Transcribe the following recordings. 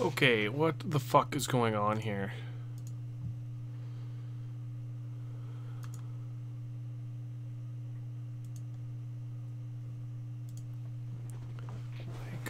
Okay, what the fuck is going on here?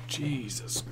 Jesus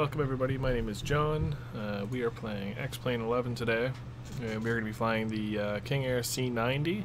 Welcome everybody, my name is John. Uh, we are playing X-Plane 11 today. Uh, we're going to be flying the uh, King Air C90.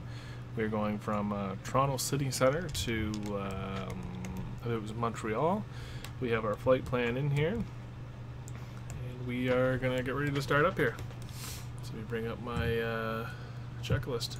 We're going from uh, Toronto City Center to, um, it was Montreal. We have our flight plan in here. And we are going to get ready to start up here. So we bring up my uh, checklist.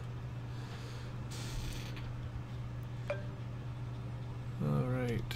Alright.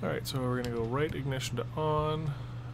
Alright, so we're going to go right ignition to on,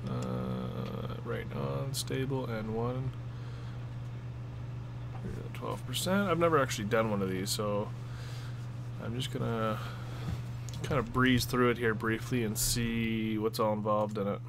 uh, right on, stable, and one. 12%. I've never actually done one of these, so I'm just going to kind of breeze through it here briefly and see what's all involved in it.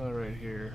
All right here.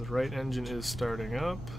The right engine is starting up.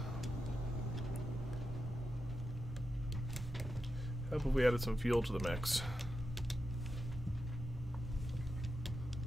How about we added some fuel to the mix?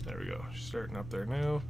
There we go. She's starting up there now.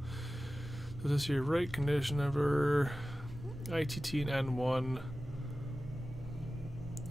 So this here right condition number ITT and N1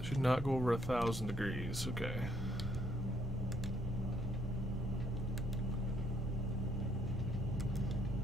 should not go over a thousand degrees. Okay.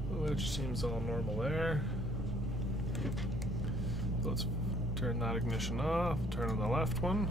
Which seems all normal there. Let's turn that ignition off, turn on the left one.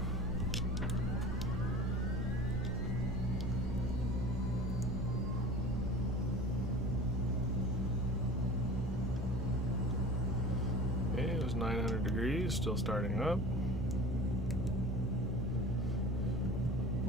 Okay, it was 900 degrees, still starting up.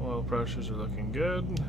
Oil pressures are looking good.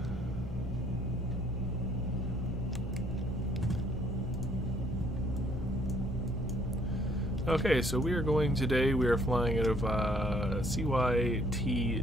Okay, so we are going today, we are flying out of uh, CYTZ.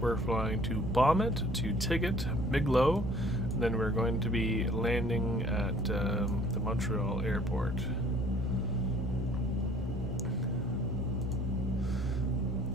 We're flying to Bommet, to Tigot, Miglo, and then we're going to be landing at um, the Montreal airport.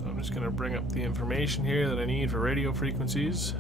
I'm just going to bring up the information here that I need for radio frequencies.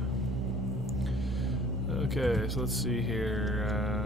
Okay, so let's see here. Um,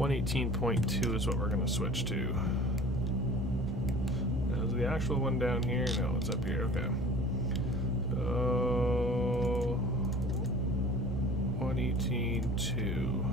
118.2 is what we're going to switch to. Now, is the actual one down here? No, it's up here. Okay. So, 118.2.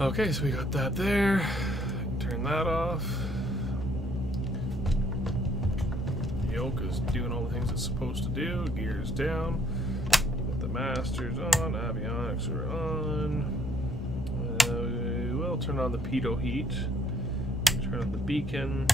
Okay, so we got that there. Turn that off. Yoke is doing all the things it's supposed to do. Gears down masters on, avionics are on. Uh, we will turn on the pitot heat. Turn on the beacon.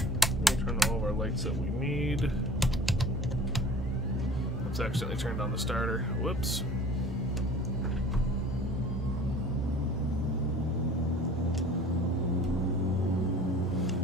We'll turn on all of our lights that we need. Let's accidentally turned on the starter. Whoops.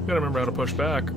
Gotta remember how to push back.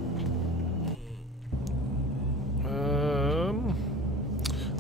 Um,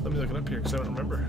let me look it up here because I don't remember.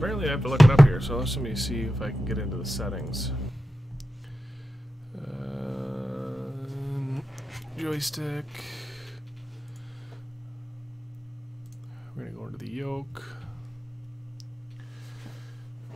apparently I have to look it up here, so let me see if I can get into the settings. Uh, joystick. We're going to go into the yoke.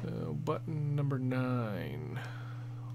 Uh, button number 9.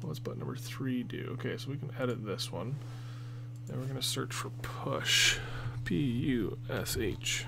What's button number 3 do? Okay, so we can edit this one. Then we're going to search for push. P-U-S-H.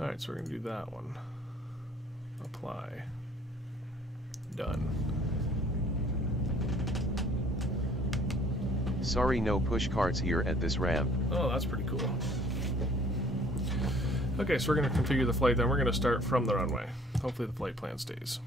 Alright, so we're going to do that one. Apply. Done. Sorry no push carts here at this ramp. Oh, that's pretty cool. Okay, so we're going to configure the flight then. We're going to start from the runway. Hopefully the flight plan stays.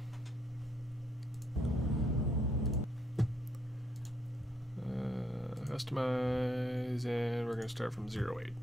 Uh, customize, and we're going to start from 08.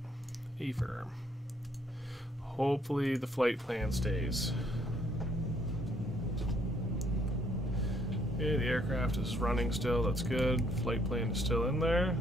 E-firm. Hopefully the flight plan stays. Okay, the aircraft is running still, that's good. Flight plan is still in there.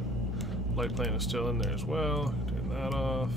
Flight plan is still in there as well. Turn that off.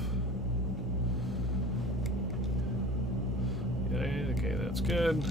Okay, okay, that's good.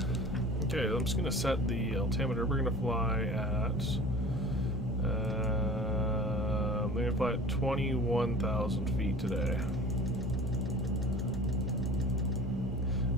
Okay, I'm just gonna set the altimeter. We're gonna fly at uh, I'm gonna fly at 21,000 feet today.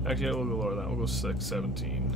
Actually, we'll go lower than that. We'll go 617.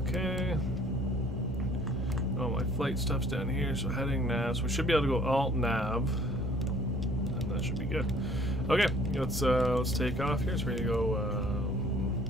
Okay. Oh, my flight stuff's down here, so heading nav. So we should be able to go alt nav. And that should be good. Okay, let's uh, let's take off here. So we're gonna go um,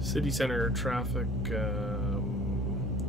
city center traffic. Um,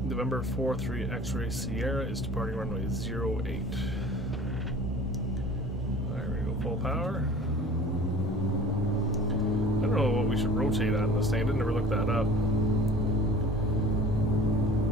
November 4-3 X-ray Sierra is departing runway 08. Power. I don't know what we should rotate on this thing. I didn't ever look that up.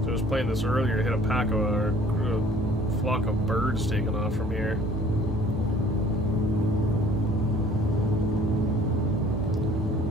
So I was playing this earlier, hit a pack of or a flock of birds taking off from here.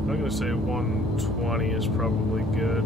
I'm gonna say 120 is probably good.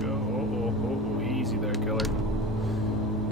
Go, oh, oh, oh, oh, easy there, killer.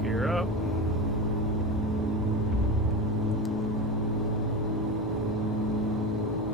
Gear up.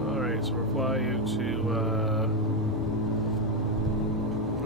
Alright, so we'll fly you to, uh...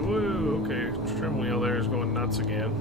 Woo, okay, trim wheel there is going nuts again.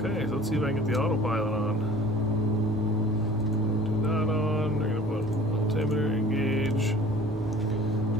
Okay, so let's see if I can get the autopilot on. Do that on. We're gonna put altimeter engage.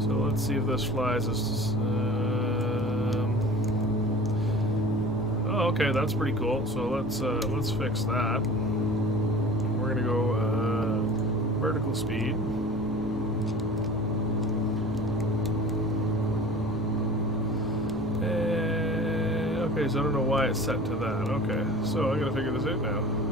So let's see if this Um, oh, okay, that's pretty cool. So let's uh, let's fix that. We're gonna go uh, vertical speed. Eh, okay, so I don't know why it's set to that. Okay, so I gotta figure this out now.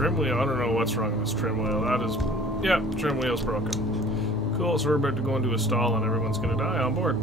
Trim wheel, I don't know what's wrong with this trim wheel. That is, yeah, trim wheel's broken. Cool, so we're about to go into a stall and everyone's gonna die on board.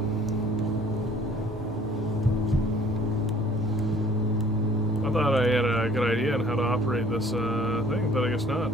I thought I had a good idea on how to operate this uh, thing, but I guess not.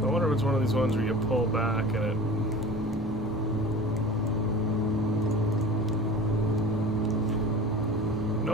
Hmm. Wonder if it's one of these ones where you pull back and it.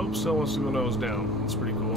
Nope, still wants to go nose down. That's pretty cool.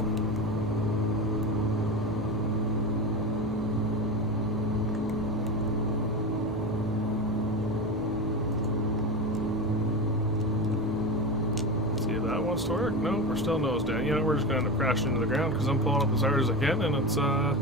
See if that wants to work. Nope, we're still nose down. You know, we're just going to end up crashing into the ground because I'm pulling up as hard as I can and it's uh,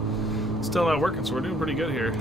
still not working, so we're doing pretty good here.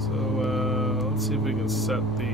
So uh, let's see if we can set the.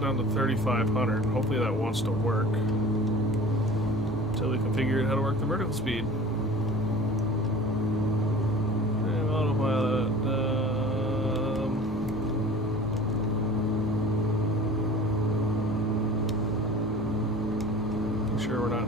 Down to 3,500. Hopefully that wants to work. Until we can figure out how to work the vertical speed. And autopilot. Um, make sure we're not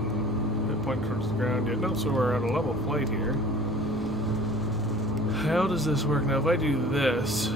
hit point towards the ground yet. No, so we're at a level flight here. How does this work now? If I do this,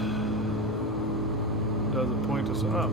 does it point us up?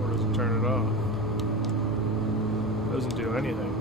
Or does it turn it off? Doesn't do anything.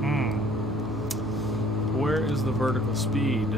Hmm. Where is the vertical speed?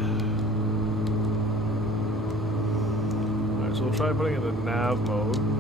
Alright, so we'll try putting it in nav mode.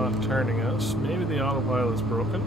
not turning us. Maybe the autopilot's broken.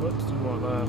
Whoops, didn't want that.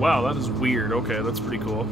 Wow, that is weird. Okay, that's pretty cool.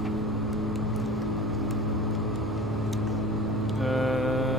Um,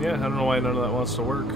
yeah, I don't know why none of that wants to work.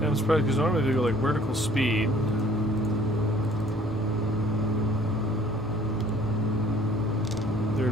Um, because normally they go like vertical speed.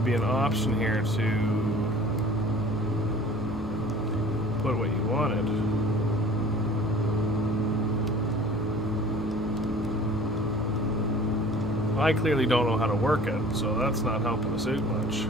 Be an option here to put what you wanted. I clearly don't know how to work it, so that's not helping us out much.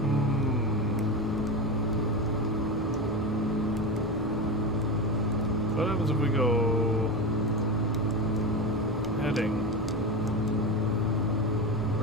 Hmm. What happens if we go heading?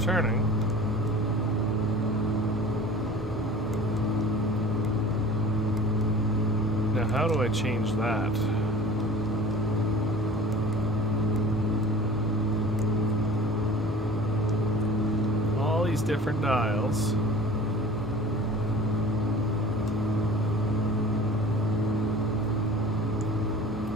turning. Now, how do I change that? All these different dials.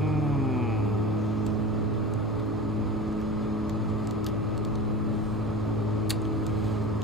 Hmm.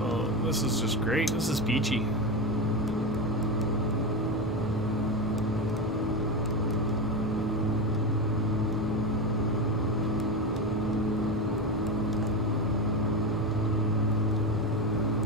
Oh, this is just great. This is beachy.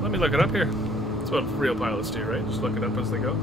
Let me look it up here. That's what real pilots do, right? Just look it up as they go.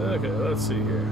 Okay, let's see here.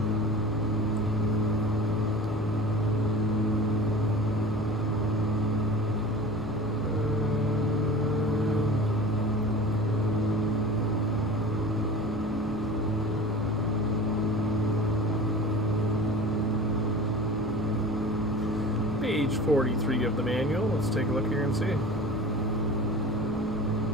43 of the manual. Let's take a look here and see.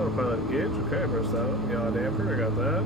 Autopilot gauge. Okay, I pressed that one. Yaw damper. I got that.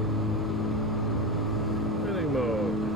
Breathing mode.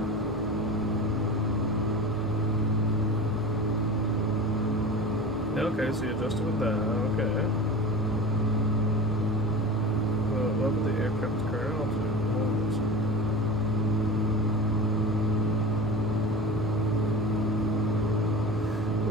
Okay, so you adjusted with that. Okay. Well, level the aircraft's current altitude. Hold this.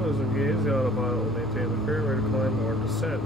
As engaged, the autopilot will maintain the current rate of climb or descent.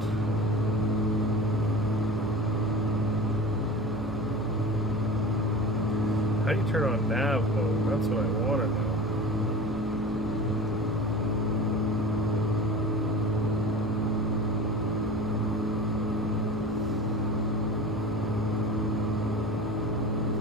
How do you turn on nav mode? That's what I want to know.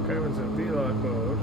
Cabin's in V-lock mode.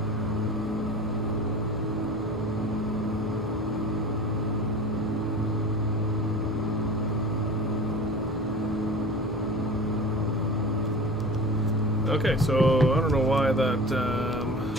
Okay, so I don't know why that. Um,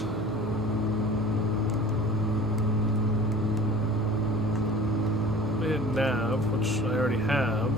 I nav, which I already have.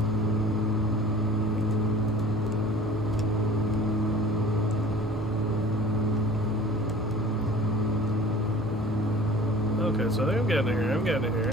Okay, so I think I'm getting here. I'm getting here.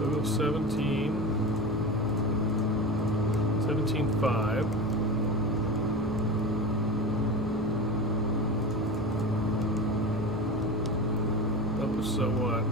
Logo 17. 17.5. Up so uh, what?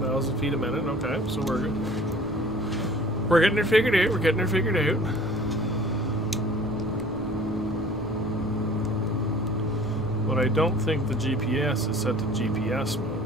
Thousand feet a minute. Okay, so we're good. We're getting it figured out. We're getting it figured out. But I don't think the GPS is set to GPS mode.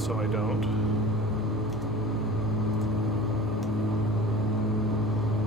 So I don't.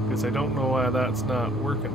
Because I don't know why that's not working.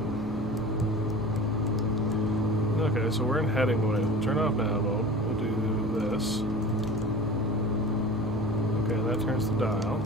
Okay, so we're in heading mode. We'll turn off nav mode. We'll do this. Okay, that turns the dial.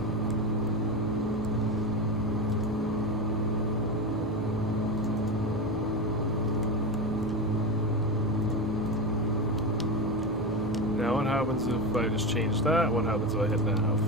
Now what happens if I just change that? What happens if I hit nav?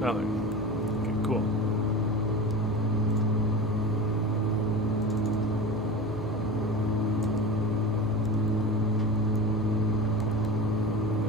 Nothing. Okay, cool.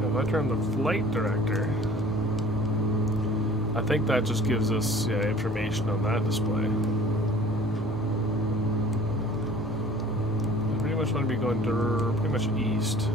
If I turn the flight director, I think that just gives us yeah, information on that display. I pretty much want to be going to pretty much east.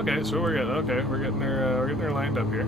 Okay, so we're getting okay. We're getting her. Uh, we're getting her lined up here.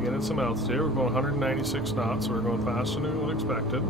Again, get some altitude. We're going 196 knots, so we're going faster than we expected.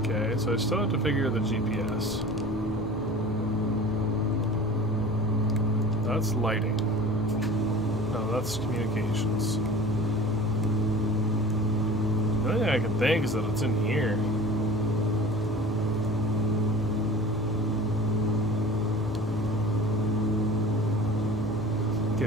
Okay, so I still have to figure the GPS. That's lighting. No, that's communications. The only thing I can think is that it's in here.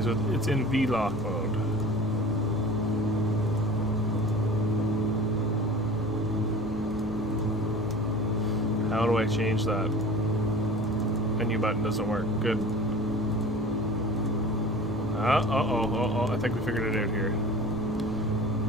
So it's in V-lock mode. How do I change that? Menu button doesn't work. Good. Uh, uh-oh, uh-oh, I think we figured it out here.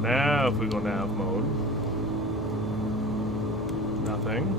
Now if we go nav mode, nothing.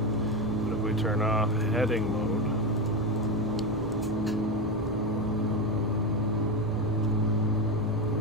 But if we turn off heading mode,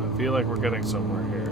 I feel like we're getting somewhere here.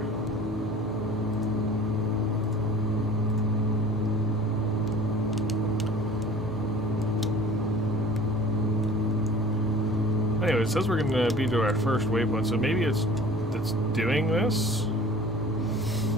Anyway, it says we're going to be to our first waypoint, so maybe it's it's doing this.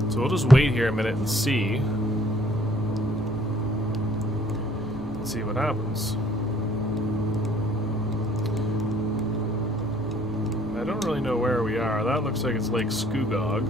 So we'll just wait here a minute and see. Let's see what happens. I don't really know where we are. That looks like it's Lake Scugog.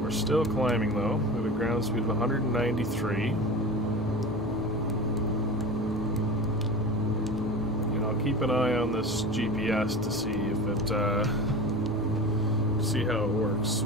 We're still climbing though. Have a ground speed of 193. And I'll keep an eye on this GPS to see if it, uh, see how it works.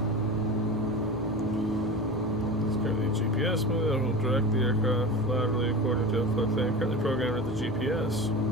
GPS mode that will direct the aircraft laterally according to a flood plan currently programmed with the GPS.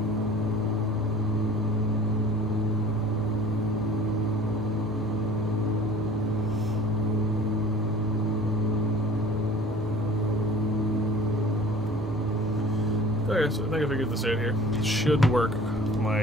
Okay, so I think I figured this out here. It should work. My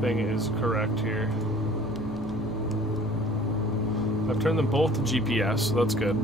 thing is correct here. I've turned them both to GPS, so that's good.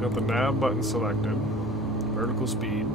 Got the nav button selected. Vertical speed.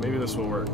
Maybe this will work.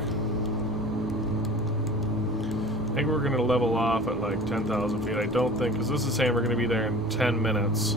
Think we're going to level off at like 10,000 feet. I don't think, because this is saying we're going to be there in 10 minutes.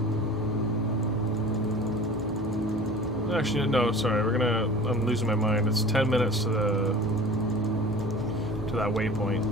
Actually, no, sorry, we're going to, I'm losing my mind. It's 10 minutes to the, to that waypoint.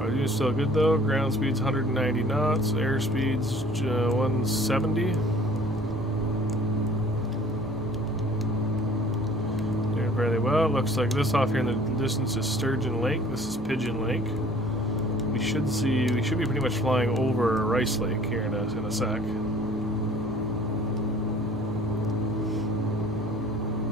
Our unit's still good though. Ground speed's 190 knots, air speed's uh, 170. Well. Looks like this off here in the distance is Sturgeon Lake. This is Pigeon Lake. We should see, we should be pretty much flying over Rice Lake here in a, in a sec.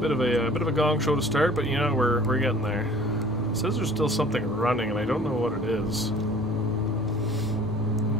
Bit of a, a bit of a gong show to start, but you know we're we're getting there. It says there's still something running, and I don't know what it is.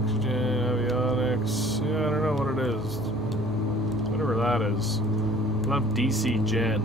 Oxygen, avionics. Yeah, I don't know what it is. Whatever that is. Love DC Gen.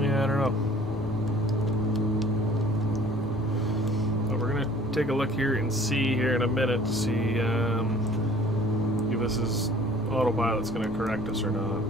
Yeah, I don't know. But we're gonna take a look here and see here in a minute to see um, if this is autopilot's gonna correct us or not.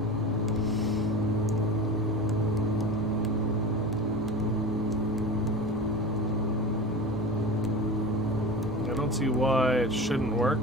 don't see why it shouldn't work.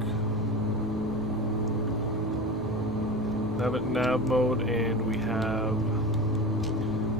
Have it in nav mode and we have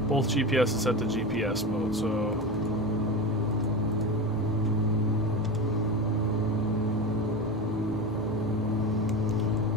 both GPS is set to GPS mode, so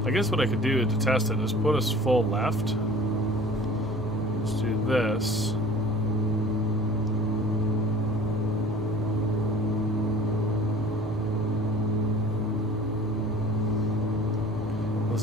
I guess what I could do to test it is put us full left. Let's do this.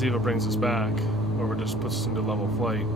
It brings us back, or just puts us into level flight.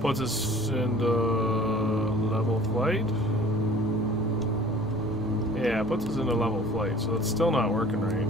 Puts us into level flight. Yeah, it puts us into level flight, so it's still not working right.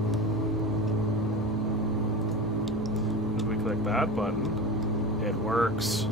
If we click that button, it works.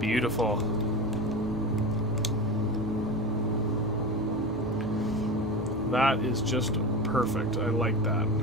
Beautiful. That is just perfect. I like that.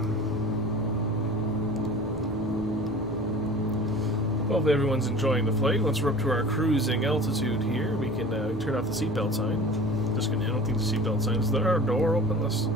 Hopefully everyone's enjoying the flight. Once we're up to our cruising altitude here, we can uh, turn off the seatbelt sign. Just gonna, I don't think the seatbelt sign is there. Our door open. Let's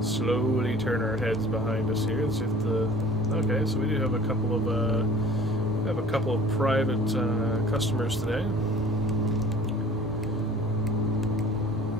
slowly turn our heads behind us here and see if the. Okay, so we do have a couple of uh, have a couple of private uh, customers today.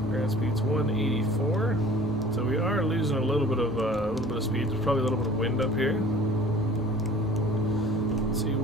Ground speed's 184. So we are losing a little bit of uh, a little bit of speed. There's probably a little bit of wind up here.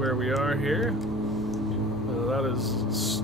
Where we are here. Uh, that is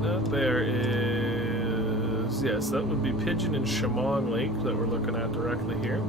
that there is yes, that would be Pigeon and Chemong Lake that we're looking at directly here.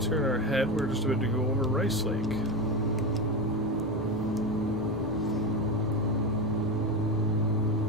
Turn our head. We're just about to go over Rice Lake.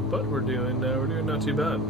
But we're doing uh, we're doing not too bad.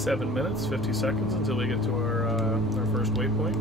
Seven minutes, 50 seconds until we get to our, uh, our first waypoint.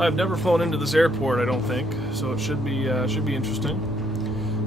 I've never flown into this airport, I don't think, so it should be uh, should be interesting.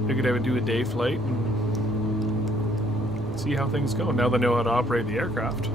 Figured I would do a day flight and see how things go. Now I know how to operate the aircraft.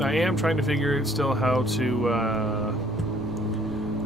I am trying to figure out still how to uh,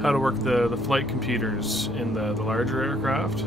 how to work the, the flight computers in the, the larger aircraft. I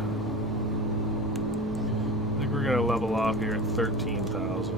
think we're going to level off here at 13,000.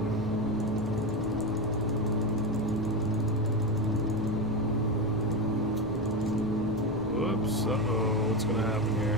Whoops, uh-oh, what's going to happen here?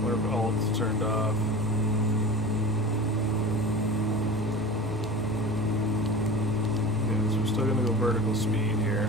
What if alt's turned off? Still gonna go vertical speed here.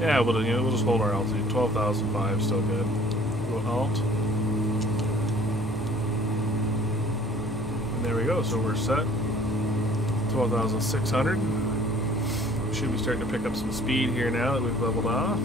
Yeah, we'll, you know, we'll just hold our altitude. 12,005, still good. Go alt. And there we go, so we're set. 12,600. Should be starting to pick up some speed here now that we've leveled off.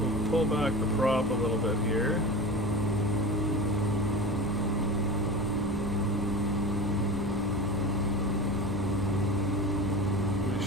We'll pull back the prop a little bit here.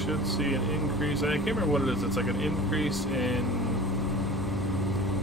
Should see an increase. I can't remember what it is. It's like an increase in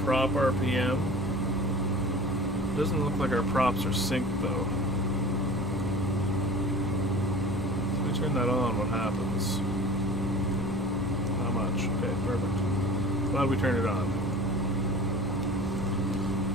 prop RPM. It doesn't look like our props are synced though. So we turn that on, what happens? How much? Okay, perfect. Glad we turned it on.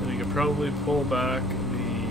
And you could probably pull back the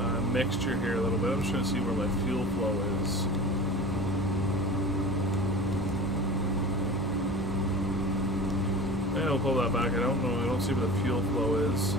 uh, mixture here a little bit. I'm just trying to see where my fuel flow is. I'll pull that back. I don't know. I don't see what the fuel flow is.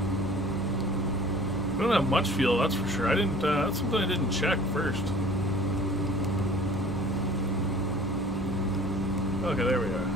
We don't have much fuel, that's for sure. I didn't. Uh, that's something I didn't check first. Okay, there we are.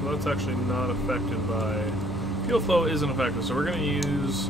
So that's actually not affected by fuel flow. Isn't affected. So we're going to use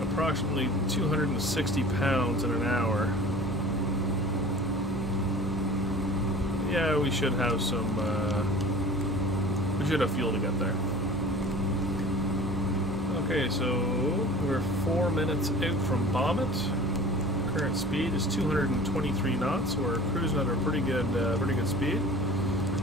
approximately 260 pounds in an hour. Yeah, we should have some. Uh, we should have fuel to get there. Okay, so we're four minutes out from Bomet. Current speed is 223 knots. So we're cruising at a pretty good, uh, pretty good speed.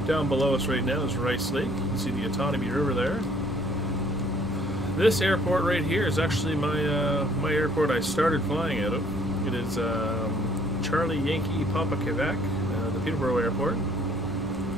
Down below us right now is Rice Lake. You can see the Otonabee River there. This airport right here is actually my uh, my airport I started flying out of. It is um, Charlie Yankee Papa Quebec, uh, the Peterborough Airport.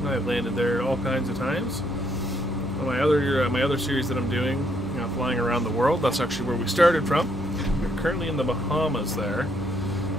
I've landed there all kinds of times my other uh, my other series that I'm doing, you know, flying around the world. That's actually where we started from. We're currently in the Bahamas there.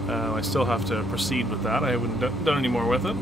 Uh, I still have to proceed with that. I haven't done any more with it.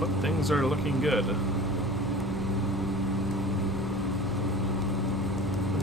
But things are looking good.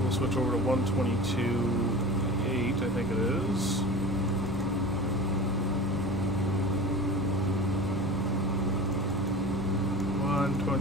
We'll switch over to 122.8, I think it is.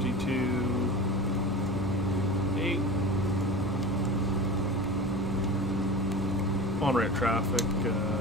22, 8. On-ramp traffic, uh,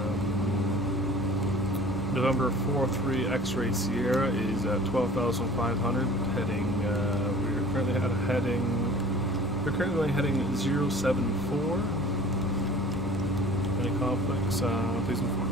November 43 X-Ray Sierra is at 12,500, heading, uh, we're currently at a heading, we're currently heading 074. Any conflicts, uh, please inform.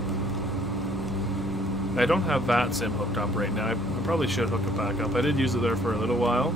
I don't have VATSIM hooked up right now. I, probably should hook it back up. I did use it there for a little while.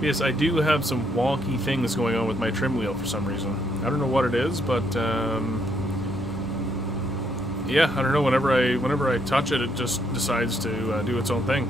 Yes, I do have some wonky things going on with my trim wheel for some reason. I don't know what it is, but um, yeah, I don't know. Whenever I whenever I touch it, it just decides to uh, do its own thing.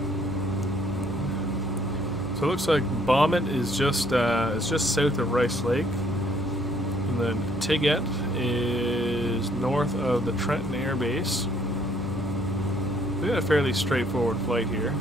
So it looks like Bomet is just uh, is just south of Rice Lake, then Tiget is north of the Trenton Air Base. We got a fairly straightforward flight here.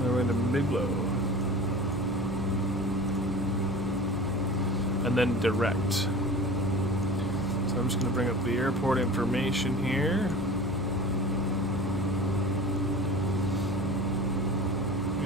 We're into Miglo. And then direct. So I'm just going to bring up the airport information here.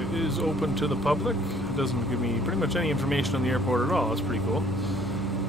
It is open to the public. It doesn't give me pretty much any information on the airport at all. That's pretty cool.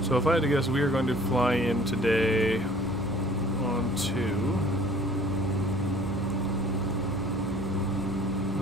So if I had to guess, we are going to fly in today on two.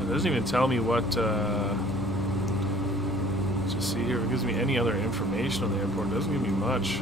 It doesn't even tell me what. Uh, just see here. If it gives me any other information on the airport, it doesn't give me much.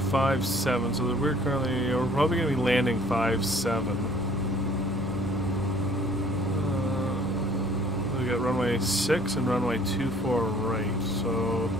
Five seven. So we're currently we're probably going to be landing five seven. Uh, we got runway six and runway two four right. So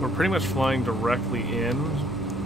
we're pretty much flying directly in,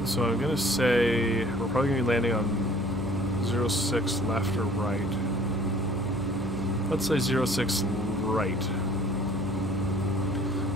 so I'm gonna say we're probably gonna be landing on 06 left or right. Let's say 06 right.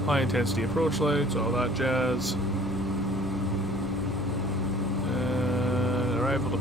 High intensity approach lights, all that jazz.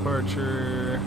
Departure.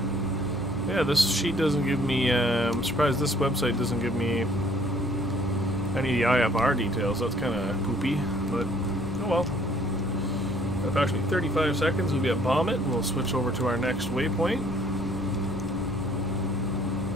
Yeah, this sheet doesn't give me. Uh, I'm surprised this website doesn't give me any of the IFR details. That's kind of poopy, but oh well. Approximately 35 seconds, we'll be at Bomet, and we'll switch over to our next waypoint.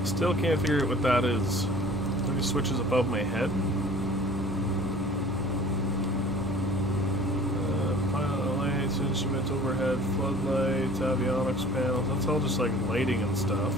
Still can't figure out what that is. Maybe switches above my head. Uh, pilot lights, overhead, floodlights, avionics panels. That's all just like lighting and stuff.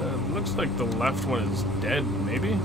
Uh, looks like the left one is dead, maybe?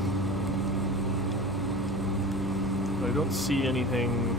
I don't see anything.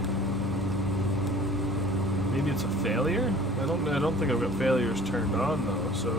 Maybe it's a failure. I don't. I don't think I've got failures turned on though. So.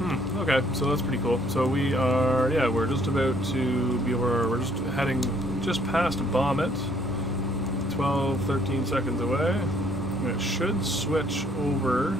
Hmm. Okay. So that's pretty cool. So we are. Yeah, we're just about to be over. We're just heading just past Bomet. 12, 13 seconds away. It should switch over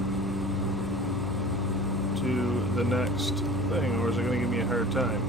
to the next thing, or is it going to give me a hard time?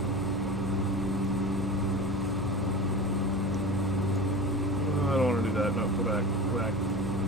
I don't want to do that. No, go back. Go back.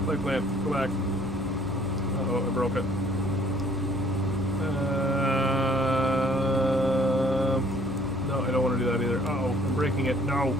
Play plant. Go back. Uh oh, I broke it. Breaking it. No.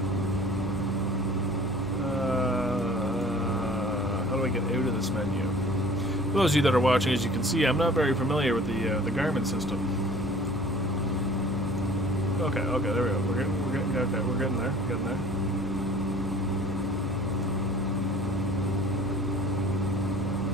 Uh, how do I get out of this menu? For those of you that are watching, as you can see, I'm not very familiar with the uh, the Garmin system. Okay, okay, there we go. We're getting, we're getting, okay, we're getting there, getting there.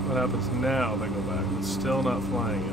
What happens now I go back? It's still not flying.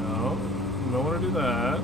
No, don't want to do that.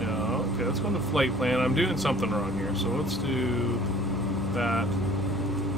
No, flight plan. I'm doing something wrong here, so let's do that.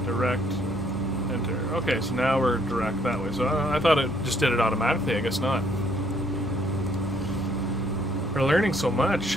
Direct enter. Okay, so now we're direct that way. So I, I thought it just did it automatically. I guess not. We're learning so much.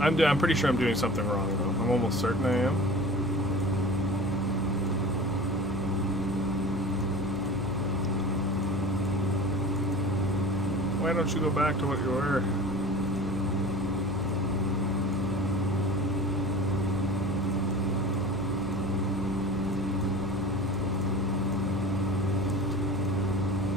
I'm, I'm pretty sure I'm doing something wrong, though. I'm almost certain I am. Don't you go back to what you were?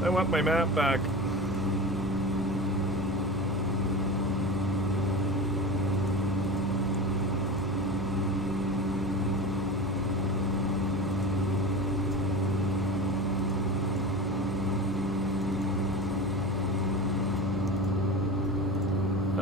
I want my map back.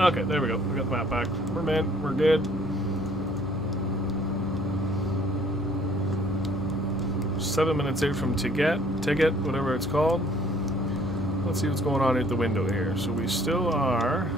Okay, there we go. We got the map back. We're in. We're good. Seven minutes out from Ticket, Ticket, whatever it's called. Let's see what's going on at the window here. So we still are.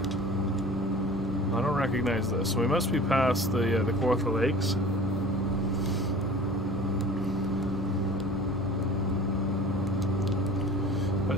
I don't recognize this. So we must be past the uh, the Kawartha Lakes.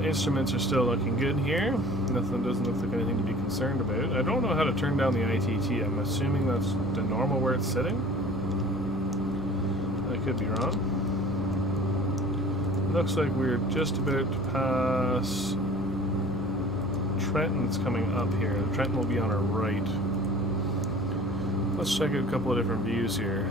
Instruments are still looking good here. Nothing doesn't look like anything to be concerned about. I don't know how to turn down the ITT. I'm assuming that's the normal where it's sitting. I could be wrong. Looks like we're just about to pass Trenton's coming up here. Trenton will be on our right. Let's check out a couple of different views here.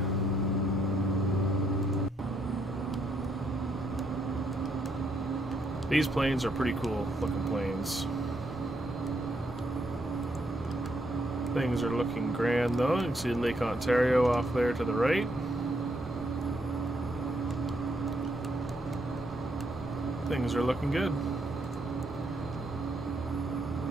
These planes are pretty cool looking planes. Things are looking grand though. You can see Lake Ontario off there to the right. Things are looking good.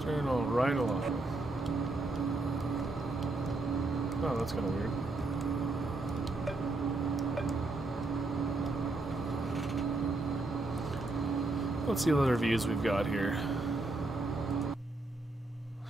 Steering all right along. Oh, that's kind of weird. Let's see what other views we've got here.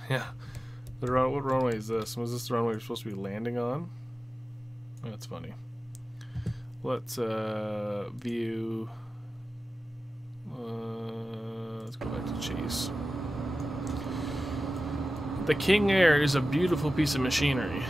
Yeah. The run what runway is this? Was this the runway we're supposed to be landing on? That's funny. Let's uh, view. Uh, let's go back to Chase. The King Air is a beautiful piece of machinery.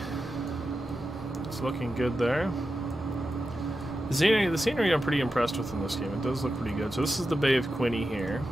It's looking good there. The scenery, the scenery I'm pretty impressed with in this game. It does look pretty good. So this is the Bay of Quinte here.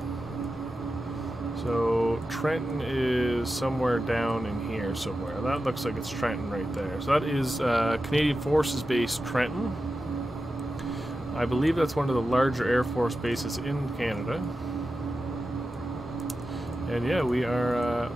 So Trenton is somewhere down in here somewhere. That looks like it's Trenton right there. So that is uh, Canadian Forces Base Trenton. I believe that's one of the larger Air Force bases in Canada. And yeah, we are uh,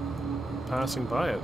passing by it.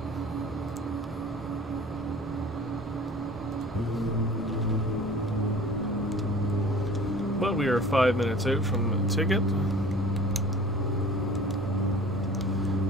But we are five minutes out from the ticket.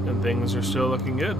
And things are still looking good.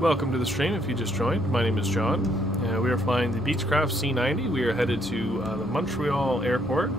Welcome to the stream if you just joined. My name is John. Uh, we are flying the Beechcraft C90. We are headed to uh, the Montreal airport.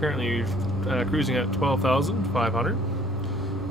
Currently uh, cruising at 12,500.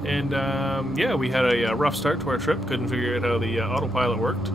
And um, yeah, we had a, a, rough start to our trip. Couldn't figure out how the uh, autopilot worked.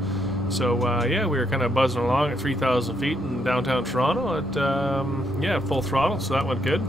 So uh, yeah, we were kind of buzzing along at 3,000 feet in downtown Toronto at um, yeah full throttle. So that went good.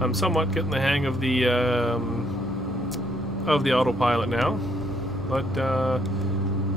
I'm somewhat getting the hang of the um, of the autopilot now. But uh,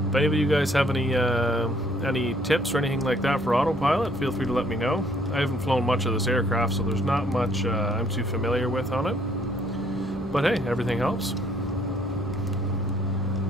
if any of you guys have any uh, any tips or anything like that for autopilot, feel free to let me know. I haven't flown much of this aircraft, so there's not much uh, I'm too familiar with on it. But hey, everything helps.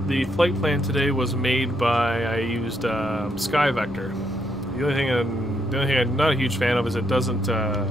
The flight plan today was made by, I used um, SkyVector. The only thing I'm, the only thing I'm not a huge fan of is it doesn't uh,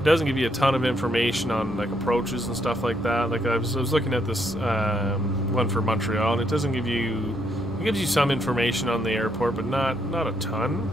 it doesn't give you a ton of information on like approaches and stuff like that. Like I was, I was looking at this um, one for Montreal, and it doesn't give you it gives you some information on the airport, but not not a ton.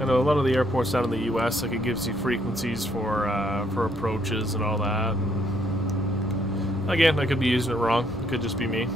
I know a lot of the airports down in the U.S. like it gives you frequencies for uh, for approaches and all that. And again, I could be using it wrong. It could just be me.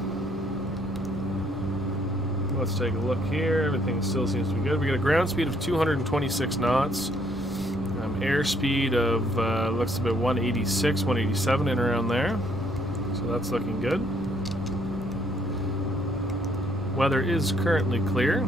Let's take a look here. Everything still seems to be good. We got a ground speed of 226 knots. Um, airspeed of uh, looks about 186, 187 in around there. So that's looking good. Weather is currently clear.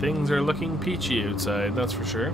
Things are looking peachy outside, that's for sure.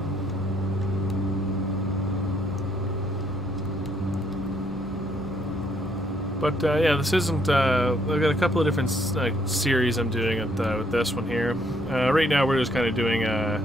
But uh, yeah, this isn't. Uh, I've got a couple of different uh, series I'm doing with, with this one here. Uh, right now, we're just kind of doing a,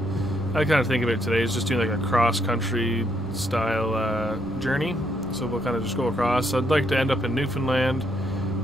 I kind of think of it today as just doing like a cross-country style uh, journey. So we'll kind of just go across. I'd like to end up in Newfoundland,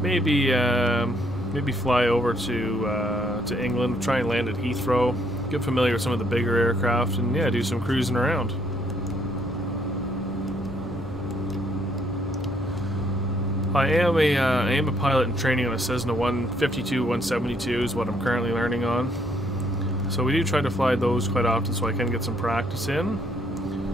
maybe um, maybe fly over to uh, to England, try and land at Heathrow, get familiar with some of the bigger aircraft, and yeah, do some cruising around. I am a uh, I am a pilot in training on a Cessna 152 172 is what I'm currently learning on. So we do try to fly those quite often so I can get some practice in.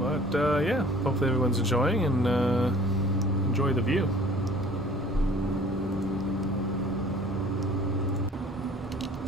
But uh, yeah, hopefully everyone's enjoying and uh, enjoy the view.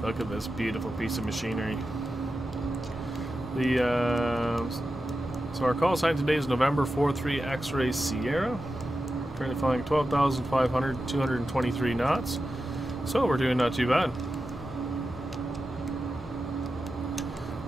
Look at this beautiful piece of machinery. The uh, so our call sign today is November 43 X-ray Sierra. Currently flying 12,500, 223 knots. So we're doing not too bad.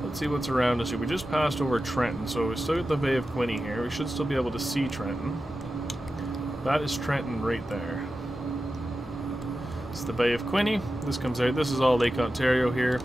Let's see what's around us here. We just passed over Trenton, so we still got the Bay of Quinte here. We should still be able to see Trenton. That is Trenton right there. It's the Bay of Quinte. This comes out. This is all Lake Ontario here.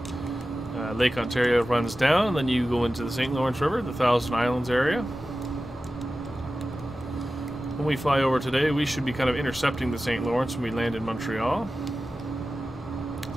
Uh, Lake Ontario runs down, then you go into the St. Lawrence River, the Thousand Islands area. When we fly over today, we should be kind of intercepting the St. Lawrence when we land in Montreal.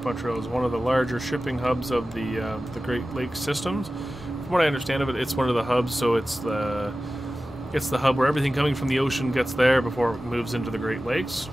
Montreal is one of the larger shipping hubs of the uh, the Great Lakes systems. From what I understand of it, it's one of the hubs, so it's the it's the hub where everything coming from the ocean gets there before it moves into the Great Lakes.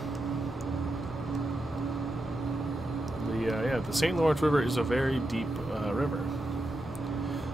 The uh, yeah, the St. Lawrence River is a very deep uh, river.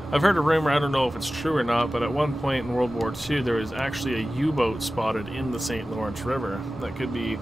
I've heard a rumor, I don't know if it's true or not, but at one point in World War II there was actually a U-boat spotted in the St. Lawrence River. That could be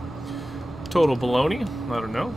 total baloney, I don't know.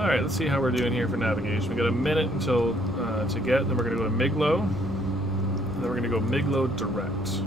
Alright, let's see how we're doing here for navigation. We got a minute until uh, to get, then we're going to go to Miglo, and then we're going to go Miglo direct.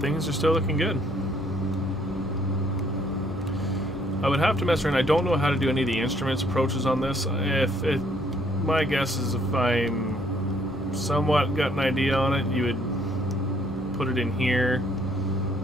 Things are still looking good. I would have to mess around. I don't know how to do any of the instruments approaches on this. If it, my guess is if I'm somewhat got an idea on it, you would put it in here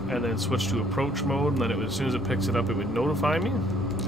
and then switch to approach mode, and then it would, as soon as it picks it up, it would notify me.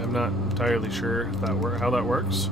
I'm not entirely sure that how that works.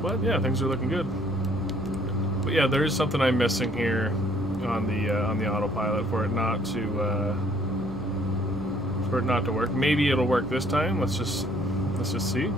But yeah, things are looking good. But yeah, there is something I'm missing here on the uh, on the autopilot for it not to uh, for it not to work. Maybe it'll work this time. Let's just let's just see.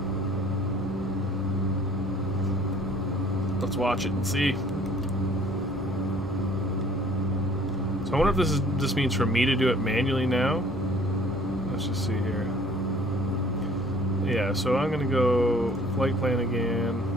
Let's watch it and see. So I wonder if this is this means for me to do it manually now. Let's just see here. Yeah, so I'm gonna go flight plan again.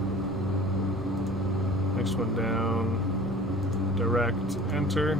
Next one down, direct enter.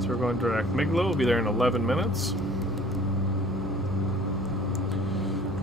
So we're going direct. Miglo will be there in 11 minutes.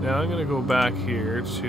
Now I'm going to go back here to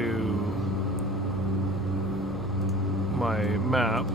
my map.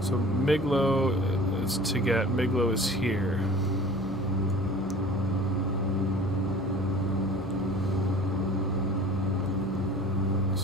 So Miglo is to get, Miglo is here.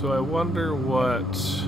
So I wonder what... So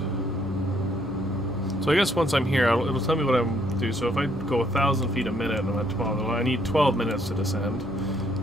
I guess once I'm here, I'll, it'll tell me what I'm do. So if I go a thousand feet a minute and I'm at 12, I need 12 minutes to descend.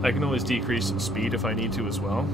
I can always decrease in speed if I need to as well.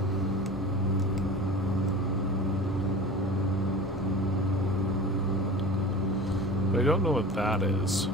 But I don't know what that is.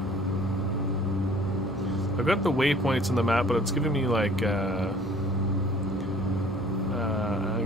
I've got the waypoints in the map, but it's giving me like, uh,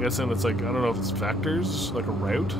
guessing it's like, I don't know if it's vectors, like a route.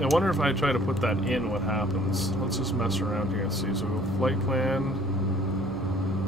I wonder if I try to put that in, what happens. Let's just mess around here and see. So go flight plan.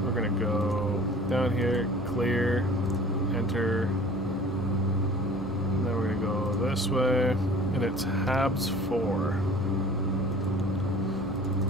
We're gonna go down here, clear, enter. And then we're gonna go this way. And it's Habs 4.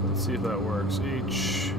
Let's see if that works. H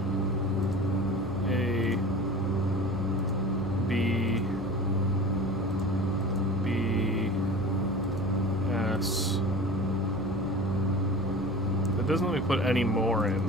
any more in.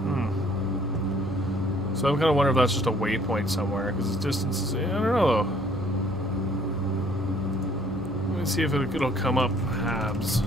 Hmm. So I'm kind of wondering if that's just a waypoint somewhere, because the distance is... I don't know, though. Let me see if it'll, it'll come up, perhaps.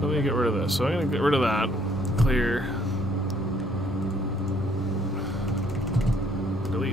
Let me get rid of this. So I'm going to get rid of that. Clear.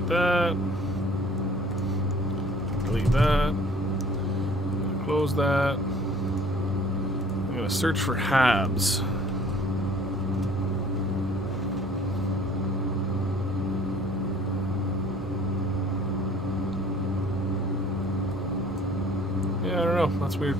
That. Delete that. Close that. I'm going to search for Habs. Yeah, I don't know. That's weird.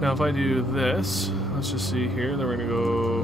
Now if I do this, let's just see here, then we're going to go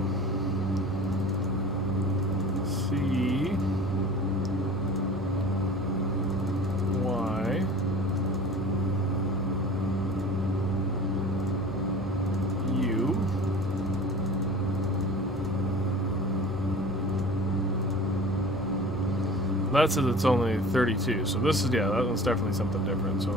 That says it's only 32, so this is, yeah, that one's definitely something different. So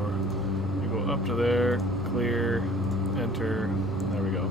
you go up to there, clear, enter, there we go.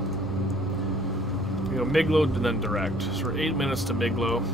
You know, Miglo and then direct. So we're eight minutes to Miglo.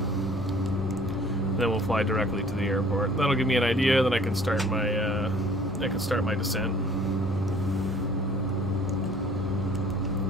Then we'll fly directly to the airport. That'll give me an idea, then I can start my, uh, I can start my descent.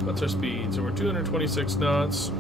What's our speed? So we're 226 knots.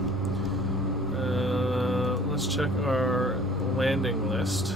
Uh, let's check our landing list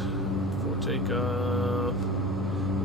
for takeoff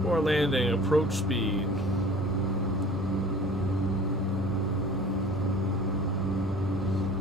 or landing approach speed.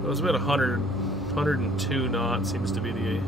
It was about 100, 102 knots seems to be the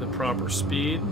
the proper speed.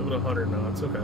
About 100 knots, okay.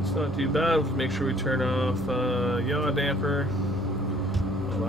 It's not too bad. Make sure we turn off uh, yaw damper,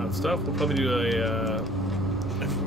that stuff. We'll probably do a. Uh,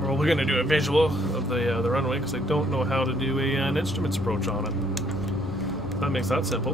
well, we're gonna do a visual of the uh, the runway because I don't know how to do a, an instruments approach on it. That makes that simple.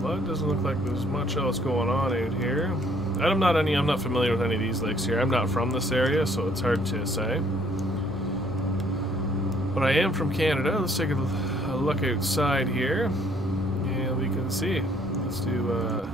But it doesn't look like there's much else going on out here. I'm not any. I'm not familiar with any of these lakes here. I'm not from this area, so it's hard to say. But I am from Canada. Let's take a, look outside here, and we can see. Let's do uh,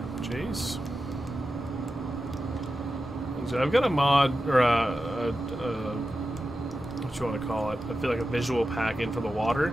I've got a mod or a, a, a what you want to call it? I feel like a visual pack in for the water.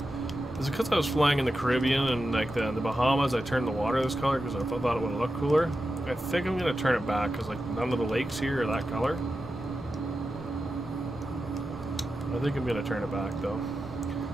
Is it because I was flying in the Caribbean and like the, the Bahamas? I turned the water this color because I thought it would look cooler. I think I'm gonna turn it back because like none of the lakes here are that color. I think I'm gonna turn it back though.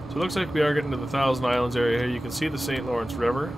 So it looks like we are getting to the Thousand Islands area here. You can see the St. Lawrence River.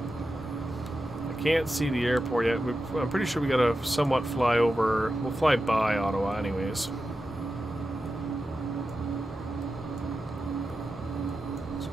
I can't see the airport yet. I'm pretty sure we gotta somewhat fly over. We'll fly by Ottawa anyways.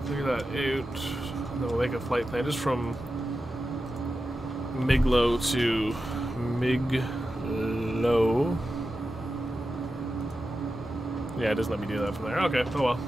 Clear that out. Then we'll make a flight plan just from Miglo to Miglo. Yeah, it doesn't let me do that from there. Okay, oh well.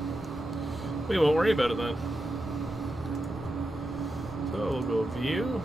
We won't worry about it then. So we'll go view.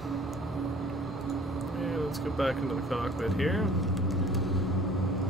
And let's get back into the cockpit here.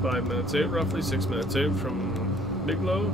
Five minutes out, roughly six minutes out from Miglo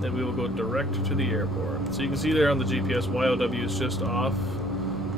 then we will go direct to the airport. So you can see there on the GPS, YOW is just off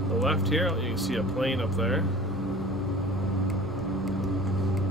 the left here. You can see a plane up there.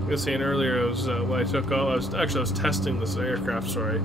I was saying earlier, I was, uh, when I took off, I was actually I was testing this aircraft. Sorry,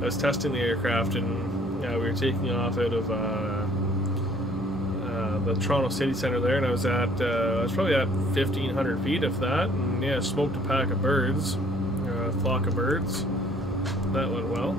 I was testing the aircraft, and uh, we were taking off out of uh, uh, the Toronto City Center there, and I was at uh, I was probably at 1,500 feet, if that, and yeah, smoked a pack of birds, a flock of birds. That went well.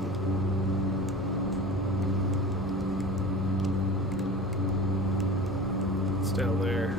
It's down there.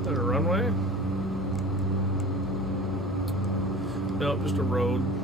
Is that a runway? Nope, just a road.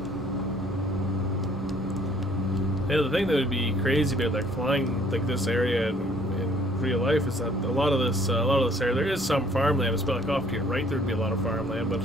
Yeah, the thing that would be crazy about like flying like this area in, in real life is that a lot of this, uh, a lot of this area, there is some farmland. It's like off to your right, there'd be a lot of farmland, but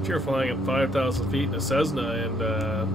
if you're flying at 5,000 feet in a Cessna and uh,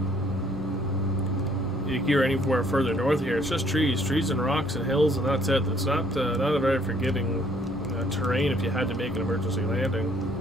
you're anywhere further north here. It's just trees, trees and rocks and hills, and that's it. It's not uh, not a very forgiving uh, terrain if you had to make an emergency landing.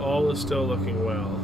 all is still looking well.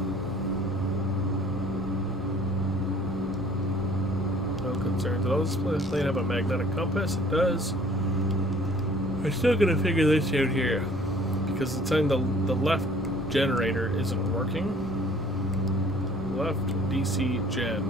No concerns at all. This plane have a magnetic compass? It does. We're still gonna figure this out here because it's saying the the left generator isn't working. Left DC gen,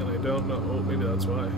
and I don't know. Oh, maybe that's why.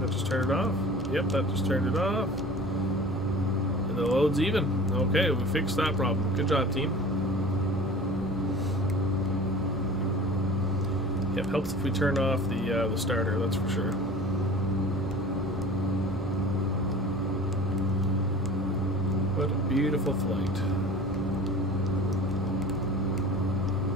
That just turned it off. Yep, that just turned it off. And the load's even. Okay, we fixed that problem. Good job, team. Yep, helps if we turn off the uh, the starter. That's for sure. What a beautiful flight.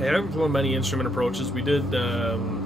I haven't flown many instrument approaches. We did um,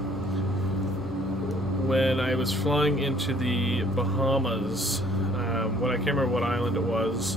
when I was flying into the Bahamas. Um, what I can't remember what island it was.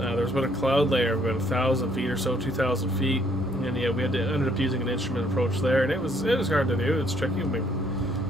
Uh, there was about a cloud layer about a thousand feet or so, two thousand feet, and yeah, we had to ended up using an instrument approach there, and it was it was hard to do. It's tricky, make,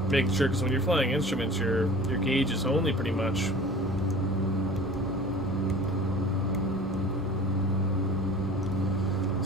making sure because when you're flying instruments, your your gauge is only pretty much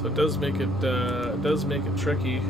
So it does make it uh, it does make it tricky.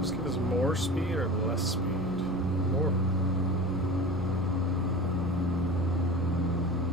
Just give us more speed or less speed? More.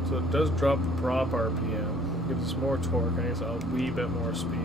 So it does drop the prop RPM. Gives us more torque. I guess a wee bit more speed.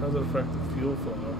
How does it affect the fuel flow?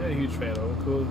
Yeah, huge fan of. Cool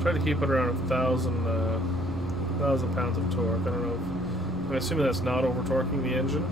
try to keep it around a thousand uh, thousand pounds of torque. I don't know. If, I'm assuming that's not over torquing the engine.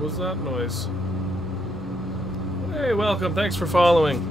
Was that noise? Hey, welcome. Thanks for following.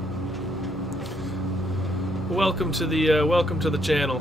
Welcome to the uh, welcome to the channel.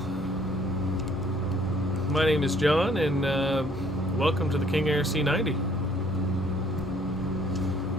My name is John, and. Uh, welcome to the King Air C90.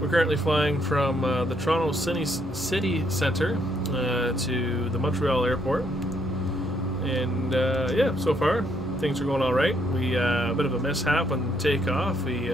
We're currently flying from uh, the Toronto City, City Centre uh, to the Montreal Airport. And uh, yeah, so far things are going all right. We uh, a bit of a mishap on takeoff. We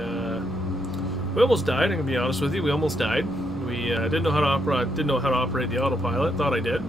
we almost died. I'm gonna be honest with you. We almost died. We uh, didn't know how to operate. Didn't know how to operate the autopilot. Thought I did.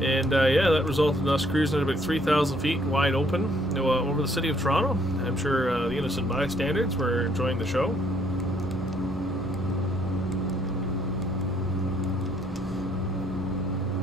And uh, yeah, that resulted in us cruising at about 3,000 feet wide open uh, over the city of Toronto. I'm sure uh, the innocent bystanders were enjoying the show.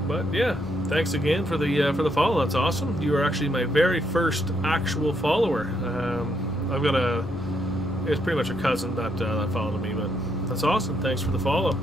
But yeah, thanks again for the uh, for the follow. That's awesome. You are actually my very first actual follower. Um, I've got a it's pretty much a cousin that uh, that followed me, but that's awesome. Thanks for the follow.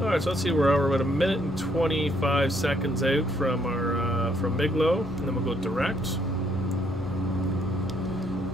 All right, so let's see where we're about a minute and 25 seconds out from our uh, from Miglo, and then we'll go direct,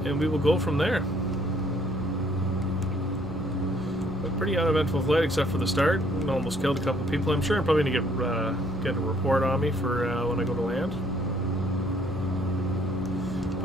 and we will go from there. Pretty uneventful flight, except for the start. Almost killed a couple people. I'm sure I'm probably gonna get uh, get a report on me for uh, when I go to land.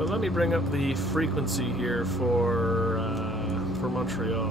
Let me bring up the frequency here for uh, for Montreal.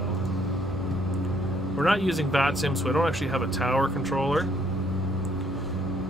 We're not using VATSIM, so I don't actually have a tower controller.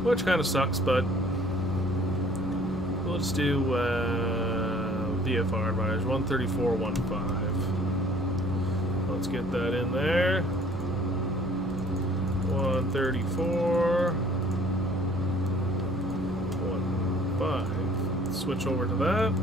Which kind of sucks, but let's do uh, VFR advisor 134.15. Let's get that in there. 134. 1.5. Switch over to that.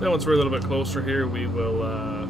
Now once we're a little bit closer here, we will uh,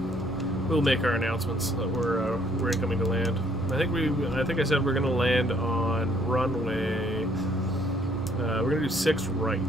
we'll make our announcements that we're uh, we're incoming to land. I think we I think I said we're gonna land on runway. Uh, we're gonna do six right.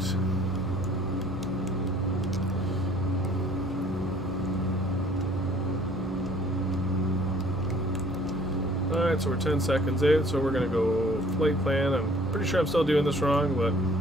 Alright, so we're 10 seconds out, so we're gonna go flight plan. I'm pretty sure I'm still doing this wrong, but then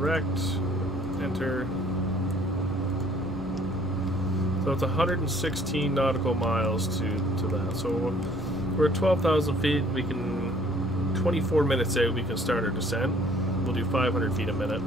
direct, enter, so it's 116 nautical miles to, to that. So we're at 12,000 feet. We can, 24 minutes out, we can start our descent. We'll do 500 feet a minute.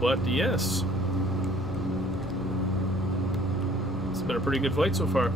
But yes, it's been a pretty good flight so far.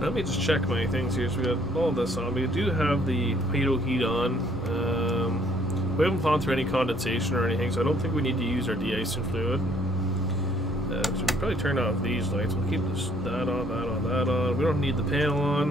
Let me just check my things here. So we got all this on. We do have the pitot heat on. Um, we haven't gone through any condensation or anything, so I don't think we need to use our de-icing fluid. Uh, so we probably turn off these lights. We'll keep this, that on, that on, that on. We don't need the panel on.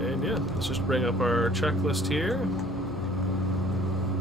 And yeah, let's just bring up our checklist here.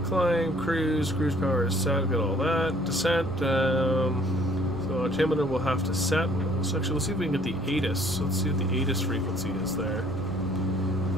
Climb, cruise, cruise power is set, got all that. Descent, um, so altimeter will have to set. So actually, let's see if we can get the ATIS. Let's see what the ATIS frequency is there.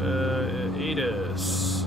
Uh, ATIS.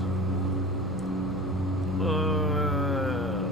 Uh,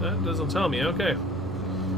that doesn't tell me. Okay.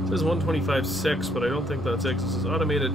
It says 125.6, but I don't think that's it. This is automated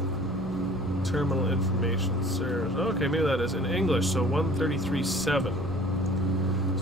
terminal information service. Okay, maybe that is in English. So 133.7.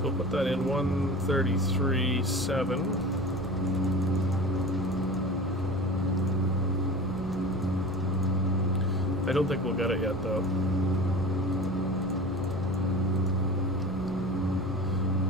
We'll put that in 133.7. I don't think we'll get it yet, though.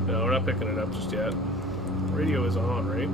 No, we're not picking it up just yet. Radio is on, right?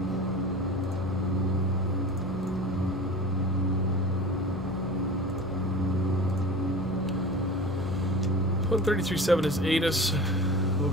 One thirty-three seven is ATIS.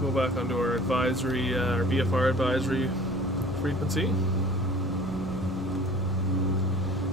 Go back onto our advisory, uh, our VFR advisory frequency.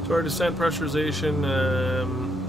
So our descent pressurization, um,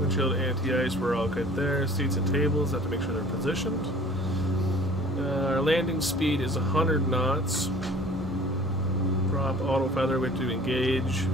windshield anti-ice, we're all good there. Seats and tables, have to make sure they're positioned. Uh, our landing speed is 100 knots. Prop auto feather, we have to engage.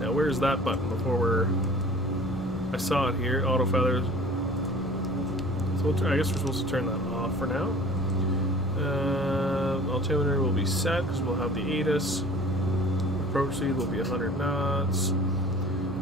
Now where's that button before we're... I saw it here, auto feathers. So we'll I guess we're supposed to turn that off for now. Uh, altimeter will be set because we'll have the ATIS. Approach speed will be 100 knots.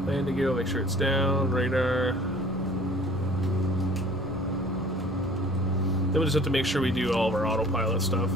Landing gear, make sure it's down. Radar. Then we'll just have to make sure we do all of our autopilot stuff.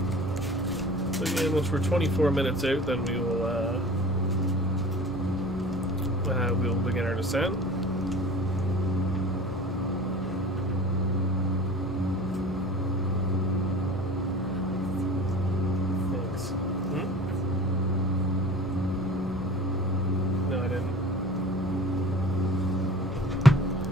So again, once we're 24 minutes out, then we will uh, uh, we'll begin our descent.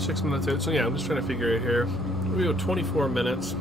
26 minutes out. So yeah, I'm just trying to figure it here. We go 24 minutes.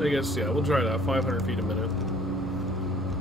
I guess yeah, we'll try that 500 feet a minute.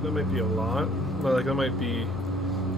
That might be a lot. Well, like that might be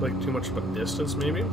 like too much of a distance, maybe.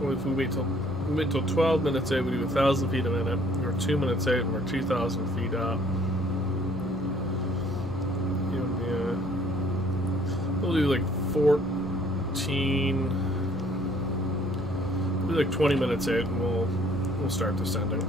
Well, if we wait till we wait till 12 minutes out, we do 1,000 feet a minute. We're two minutes out, and we're 2,000 feet up. 20 minutes in, we'll, we'll start descending.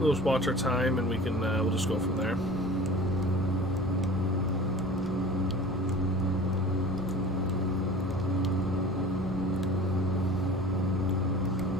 We'll just watch our time and we can, uh, we'll just go from there.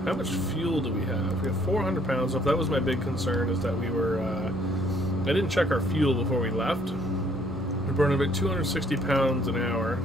How much fuel do we have? We have 400 pounds If That was my big concern is that we were, uh, I didn't check our fuel before we left. We're burning about 260 pounds an hour.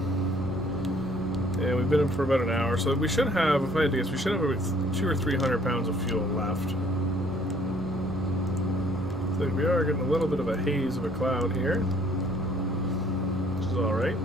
And we've been in for about an hour, so we should have, if I had to guess, we should have about two or three hundred pounds of fuel left. So we are getting a little bit of a haze of a cloud here, which is all right.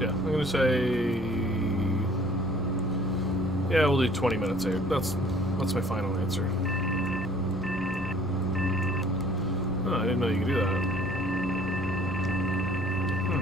Yeah, I'm gonna say. Yeah, we'll do 20 minutes here. That's that's my final answer. Oh, I didn't know you could do that. Hmm.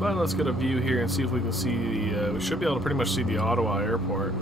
Well, let's get a view here and see if we can see the. Uh, we should be able to pretty much see the Ottawa airport.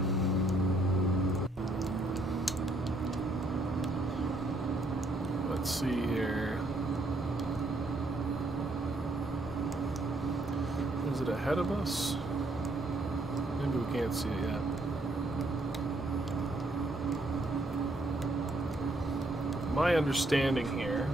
Let's see here. Is it ahead of us? Maybe we can't see it yet. Understanding here,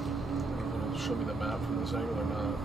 it'll show me the map from this angle or not.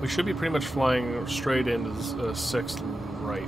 We should be pretty much flying straight into uh, sixth right.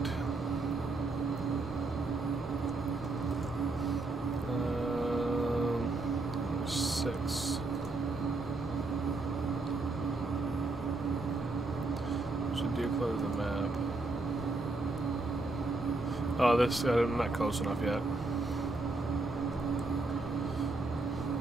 Uh, I'm not close enough yet.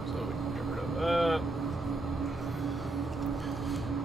So we can get rid of that.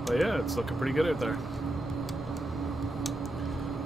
But yeah, it's looking pretty good out there.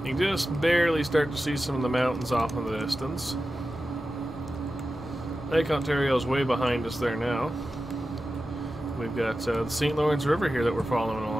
You can just barely start to see some of the mountains off in the distance. Lake Ontario is way behind us there now. We've got uh, the St. Lawrence River here that we're following along.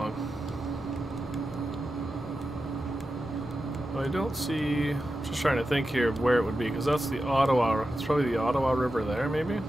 I don't see. I'm just trying to think here of where it would be because that's the Ottawa. It's probably the Ottawa River there, maybe.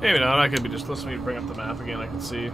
Maybe not. I could be just listening to bring up the map again. I can see.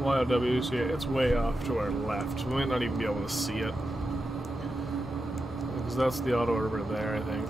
YOWs, yeah, it's way off to our left. We might not even be able to see it. Because that's the Ottawa River there, I think.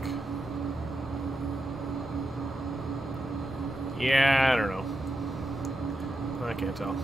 Yeah, I don't know. I can't tell.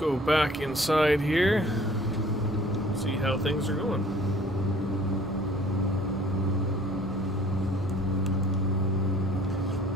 Go back inside here. See how things are going.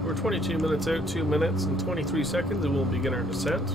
We're 22 minutes out, 2 minutes and 23 seconds, and we'll begin our descent.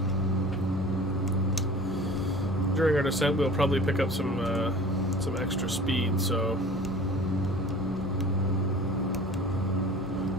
During our descent, we'll probably pick up some uh, some extra speed, so...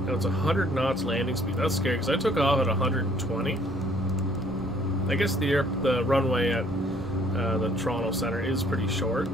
Now it's 100 knots landing speed. That's scary, because I took off at 120. I guess the air, the runway at uh, the Toronto Center is pretty short.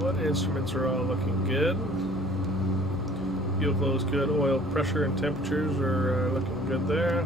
What instruments are all looking good? Fuel flow is good. Oil pressure and temperatures are uh, looking good there.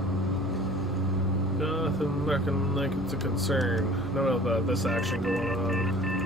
Nothing looking like it's a concern. None of uh, this action going on.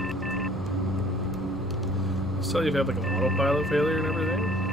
Let's tell you if you have like an autopilot failure and everything.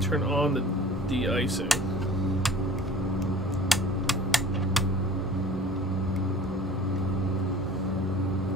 Turn on the de-icing.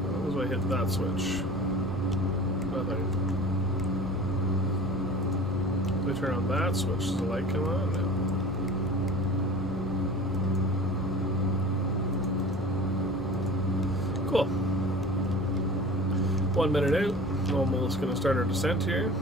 What was I hit that switch? Nothing. If I turn on that switch, does the light come on? No. Cool. One minute out. Almost gonna start our descent here.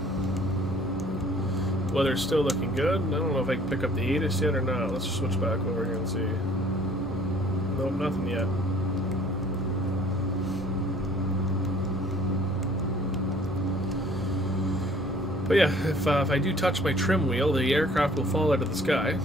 Weather's still looking good. I don't know if I can pick up the ATIS yet or not. Let's switch back over here and see. Nope, nothing yet. But yeah, if, uh, if I do touch my trim wheel, the aircraft will fall out of the sky.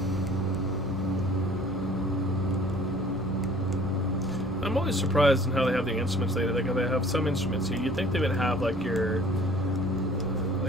I'm always surprised in how they have the instruments. They like they have some instruments here. You'd think they would have like your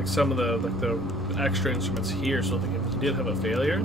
like some of the like the extra instruments here, so like if you did have a failure,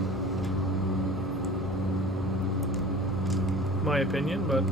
my opinion, but.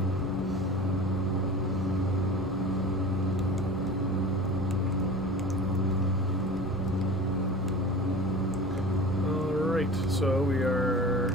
Alright, so we are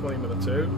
20 minutes out.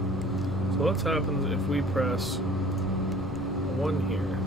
So what happens if we press 1 here?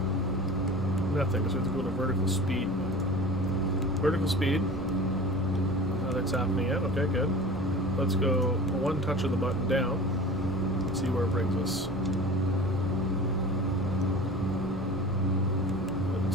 Nothing, because we have to go to vertical speed. Vertical speed. Nothing's happening yet. Okay, good. Let's go one touch of the button down. See where it brings us.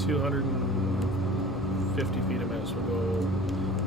250 feet a minute. So we'll go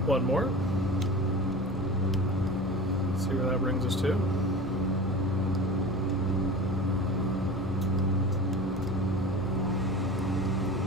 one more. See where that brings us to.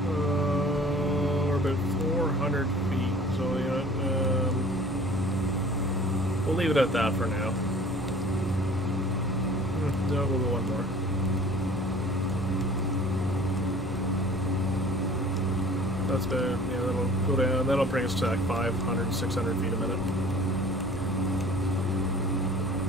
Uh, we're about 400 feet, so you know, um, we'll leave it at that for now. Hmm, No, we'll go one more. That's better. Yeah, that'll go down. That'll bring us to like 500, 600 feet a minute.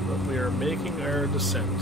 But we are making our descent.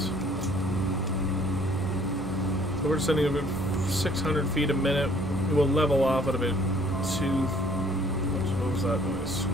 So we're descending about 600 feet a minute. It will level off at about two. What was that noise?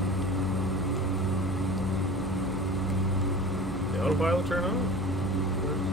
The autopilot turn on?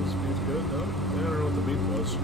Speed's good, no? I don't know what the beep was.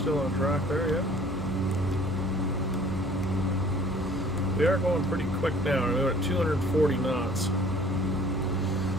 Still on track there, yeah. We are going pretty quick now. We're at 240 knots.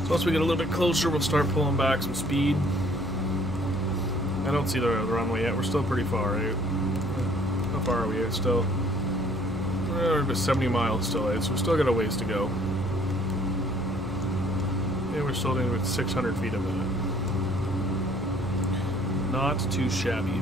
So once we get a little bit closer, we'll start pulling back some speed. I don't see the, the runway yet. We're still pretty far out. How far are we out still? We're about 70 miles still out, so we've still got a ways to go. Yeah, we're still doing about 600 feet a minute. Not too shabby.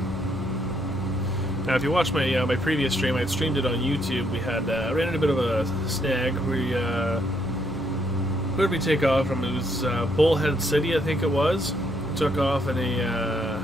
Now, if you watched my uh, my previous stream, I had streamed it on YouTube. We had uh, ran into a bit of a snag. We uh, where did we take off from? It was uh, Bullhead City, I think it was. Took off in a uh,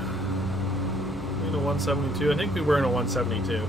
in a 172. I think we were in a 172.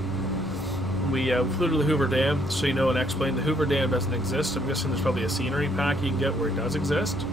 We uh, flew to the Hoover Dam, so you know and X-Plane the Hoover Dam doesn't exist. I'm guessing there's probably a scenery pack you can get where it does exist.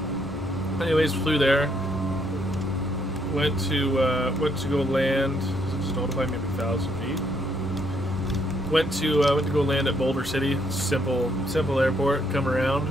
Anyways, flew there. Went to uh, went to go land. Just notified maybe thousand feet? Went to uh, went to go land at Boulder City. Simple simple airport. Come around,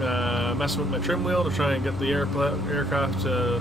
uh, messing with my trim wheel to try and get the aircraft to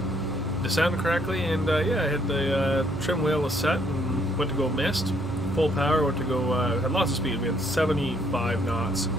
descend correctly. And uh, yeah, I had the uh, trim wheel was set and went to go missed. Full power. Went to go. Uh, had lots of speed. We had 75 knots.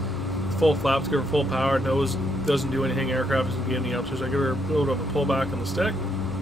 Full flaps. Give her full power. Nose doesn't do anything. Aircraft doesn't give any altitude. So I give her a little bit of a pullback on the stick.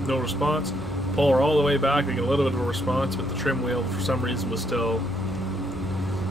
No response. Pull her all the way back. I get a little bit of a response, but the trim wheel for some reason was still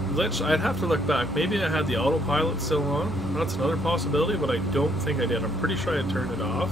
glitch. I'd have to look back. Maybe I had the autopilot still on. That's another possibility, but I don't think I did. I'm pretty sure I had turned it off.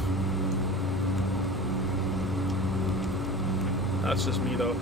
That's just me though.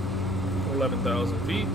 11,000 feet.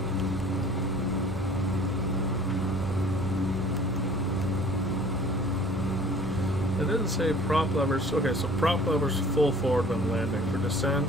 It didn't say prop levers. Okay, so prop levers full forward when landing for descent.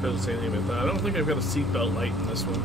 Doesn't say anything about that. I don't think I've got a seatbelt light in this one.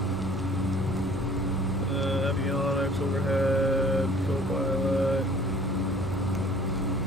Uh, avionics, overhead, co-pilot.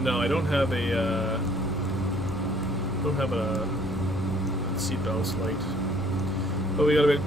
No, I don't have a, uh, don't have a seatbelt light. But we got about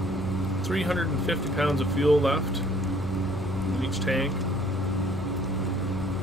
350 pounds of fuel left in each tank.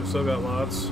Still got lots.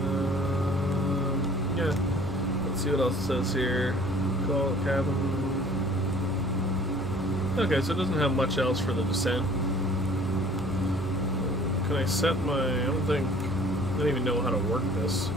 Um, yeah. Let's see what else it says here. Call cabin. Okay, so it doesn't have much else for the descent. Can I set my? I don't think. I don't even know how to work this.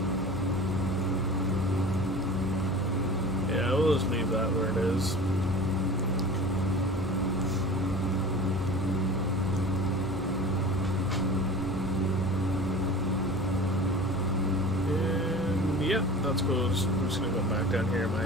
Yeah, we'll just leave that where it is. And yeah, that's cool. Just, I'm just gonna go back down here. My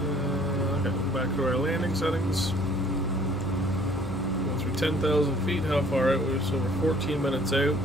uh, okay, back to our landing settings. Go through 10,000 feet. How far out? We're just over 14 minutes out.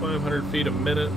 500 feet a minute.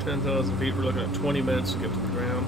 10,000 feet. We're looking at 20 minutes to get to the ground.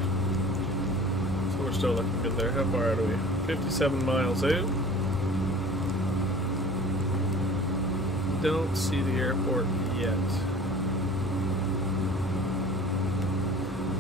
So we're still looking good there. How far out are we? 57 miles out. Don't see the airport yet.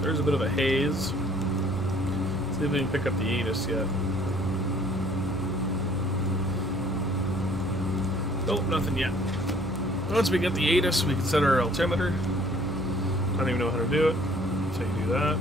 There's a bit of a haze. See if we can pick up the ATIS yet. Nope, nothing yet. Once we get the ATIS, we can set our altimeter. I don't even know how to do it. So you do that.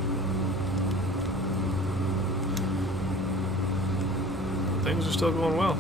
Things are still going well.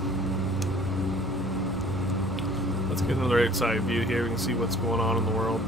Get another outside view here. We can see what's going on in the world.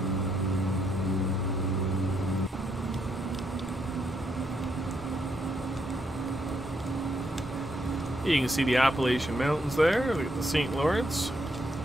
You can see the Appalachian Mountains there. Look at the St. Lawrence.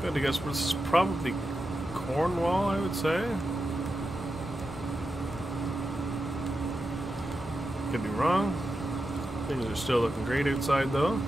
Good to guess this is probably Cornwall, I would say. Could be wrong. Things are still looking great outside though.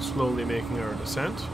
Slowly making our descent.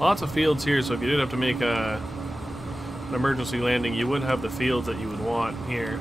Lots of fields here, so if you did have to make a, an emergency landing, you would have the fields that you would want here.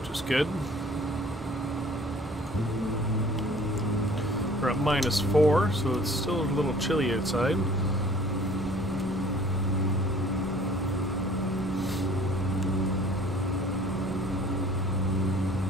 Which is good. We're at minus four, so it's still a little chilly outside.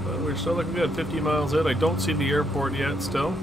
But we're still looking good, 50 miles in. I don't see the airport yet still.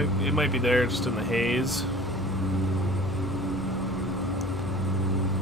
Might, it might be there just in the haze.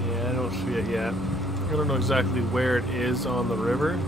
Yeah, I don't see it yet. I don't know exactly where it is on the river.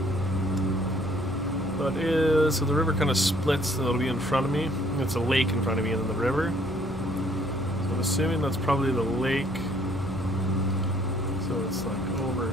But is, so the river kind of splits, and it'll be in front of me. It's a lake in front of me and then the river. So I'm assuming that's probably the lake. So it's like over,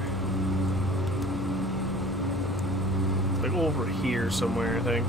like over here somewhere, I think.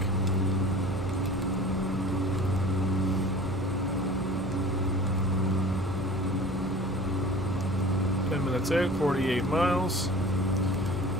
Minutes out, 48 miles.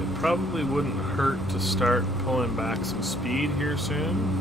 It probably wouldn't hurt to start pulling back some speed here soon.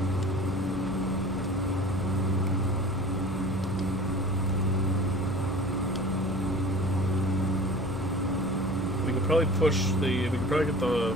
We could probably push the. We could probably get the.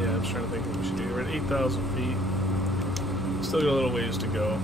Yeah, I'm just trying to think what we should do. We're at 8,000 feet. Still got a little ways to go.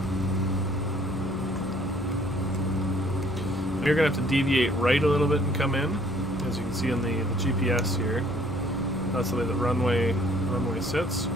You're gonna have to deviate right a little bit and come in, as you can see on the, the GPS here. That's the way the runway runway sits.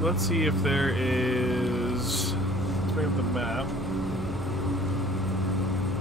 Let's see if there is. Let's bring up the map.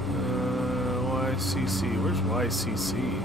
Uh, YCC. Where's YCC?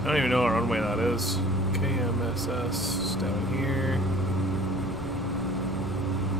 I don't even know what runway that is. KMSS down here.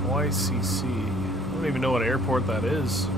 YCC. I don't even know what airport that is. Uh,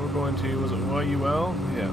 we're going to, was it YUL? Yeah.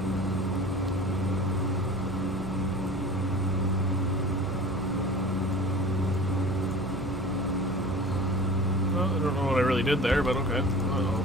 I don't know what I really did there, but okay. Uh-oh.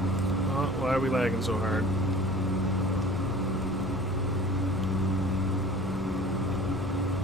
Uh, why are we lagging so hard?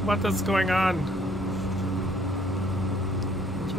What is going on?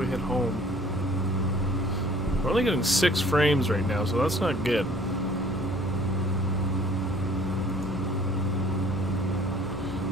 We hit home. We're only getting six frames right now, so that's not good.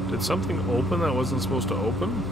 Did something open that wasn't supposed to open?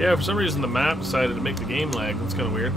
Yeah, for some reason the map decided to make the game lag. That's kind of weird.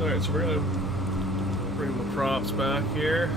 Alright, so we're gonna bring the props back here.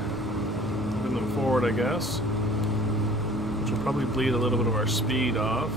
Forward, I guess. Which will probably bleed a little bit of our speed off.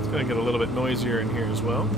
It's gonna get a little bit noisier in here as well.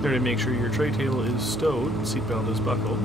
There to make sure your tray table is stowed, seatbelt is buckled.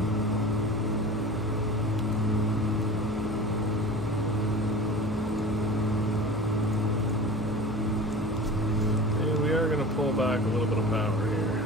And we are gonna pull back a little bit of power here.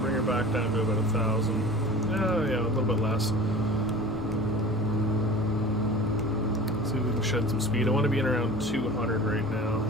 Bring her back down to about a thousand. Oh yeah, a little bit less. See if we can shed some speed. I want to be in around 200 right now.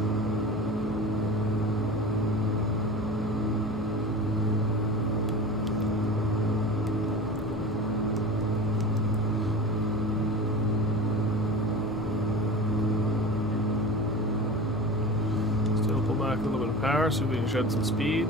Still pull back a little bit of power so we can shed some speed.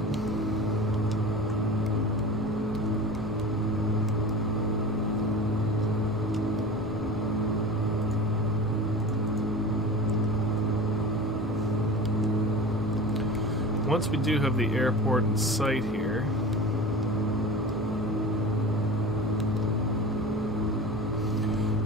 Once we do have the airport in sight here,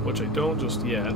which I don't just yet.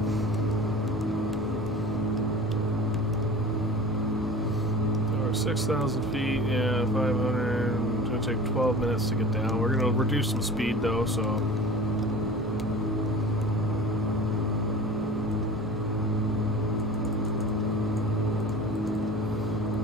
Or 6,000 feet, yeah, 500. It's gonna take 12 minutes to get down. We're gonna reduce some speed though, so.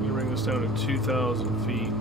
You bring this down to 2,000 feet.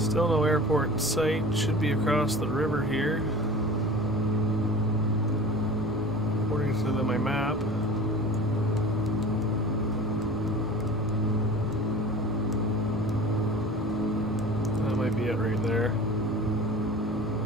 Still no airport in sight. Should be across the river here. According to my map. That might be it right there.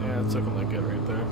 Yeah, it's looking like it right there.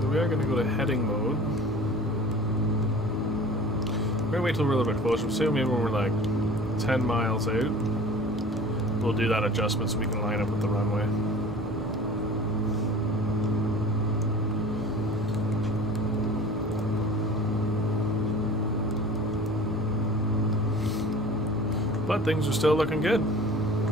So we are going to go to heading mode. We're gonna till we're a little bit closer. So maybe when we're like 10 miles out, we'll do that adjustment so we can line up with the runway. But things are still looking good.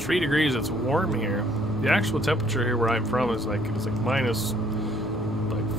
Three degrees, it's warm here. The actual temperature here where I'm from is like it's like minus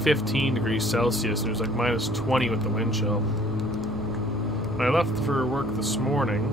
15 degrees Celsius. And it was like minus 20 with the wind chill. When I left for work this morning,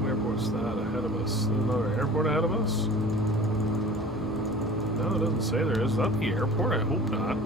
what airport's that ahead of us? There's another airport ahead of us? No, it doesn't say there is. Is that the airport? I hope not.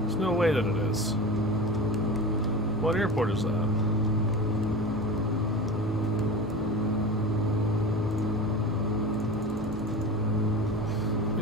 There's no way that it is. What airport is that?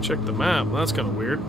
Check the map. That's kind of weird.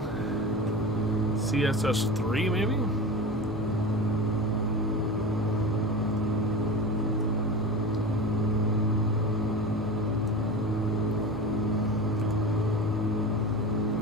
CSS 3 maybe?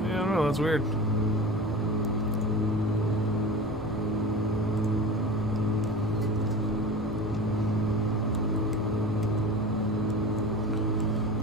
Yeah. That's weird.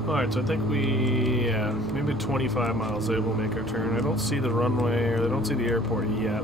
Alright, so I think we, yeah, maybe 25 miles out we'll make our turn. I don't see the runway, or I don't see the airport yet.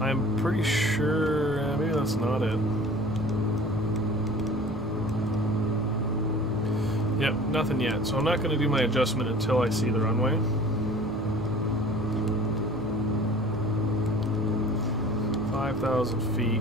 I'm pretty sure, uh, maybe that's not it. Yep, nothing yet. So I'm not going to do my adjustment until I see the runway. Five thousand feet.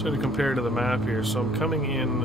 Trying to compare to the map here. So I'm coming in.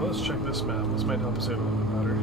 let's check this map. This might help us out a little bit better.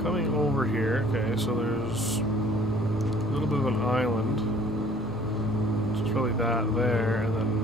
Coming over here. Okay, so there's a little bit of an island. Is really that there, and then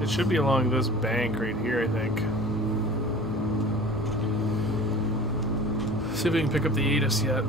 it should be along this bank right here, I think. See if we can pick up the ATIS yet.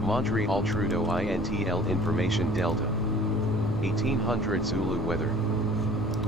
Montreal Trudeau INTL Information Delta. 1800 Zulu weather.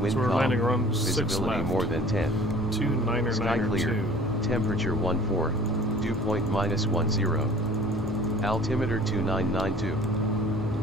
Wind So we're calm. landing around Visibility left. more than 10. Two niner Sky niner clear. two. Temperature 14. Dew point minus 10. Altimeter 2992.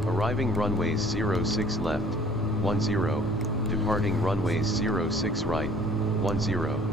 Arriving runways 06 left, 10. Departing runways 06 right, 10.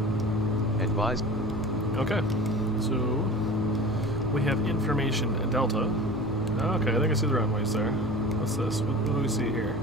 Advise. Okay, so we have information at Delta. Okay, I think I see the runways there. What's this? What, what do we see here?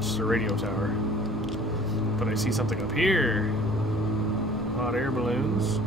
Just a radio tower. But I see something up here. Hot air balloons.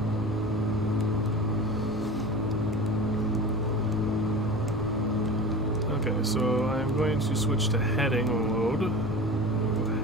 Okay, so I'm going to switch to heading mode.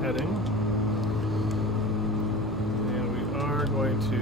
Heading. are going to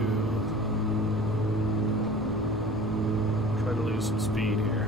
try to lose some speed here.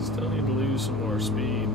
Still need to lose some more speed.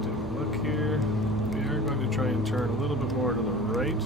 Take a look here. We are going to try and turn a little bit more to the right.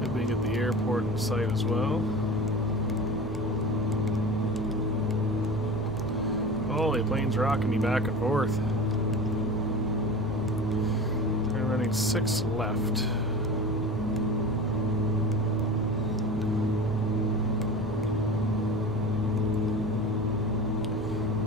Maybe we can get airport as well. Holy plane's rocking me back and forth. We're running six left.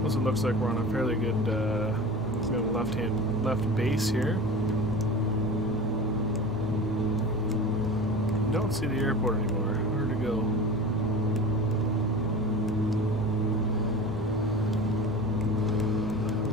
It looks like we're on a fairly good uh, we have a left hand left base here. Don't see the airport anymore. Where to go?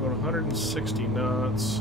We're going 160 knots.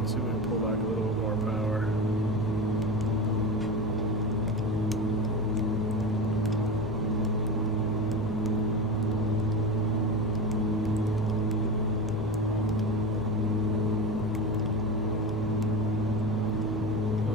Let's see if we can pull back a little bit more power.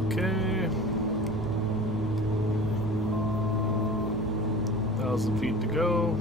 Okay. Thousand feet to go.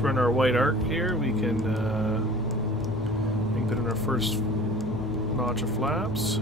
We're in our white arc here, we can uh, put in our first notch of flaps.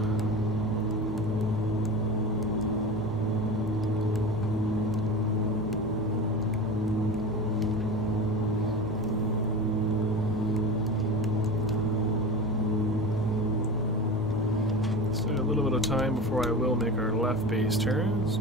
A little bit of time before I will make our left base turns.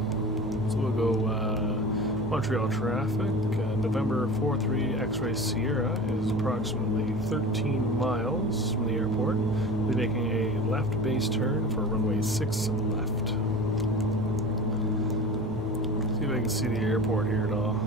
So we'll go uh, Montreal traffic. November 43 X-Ray Sierra is approximately 13 miles from the airport. We'll be making a left base turn for runway 6 left. See if I can see the airport here at all.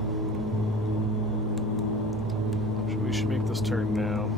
Should- We should make this turn now.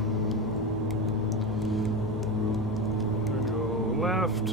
We're gonna go left.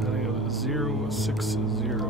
I think it was zero six zero.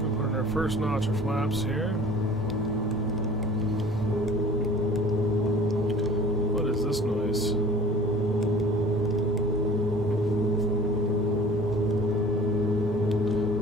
We'll put in our first notch of flaps here. What is this noise?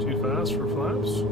Too fast for flaps?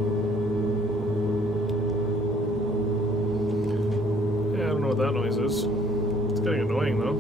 Yeah, I don't know what that noise is. It's getting annoying though.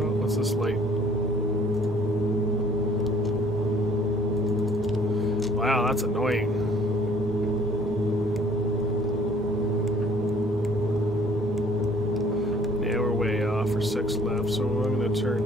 Oh, what's this light? Wow, that's annoying. Yeah, we're way off for six left, so I'm gonna turn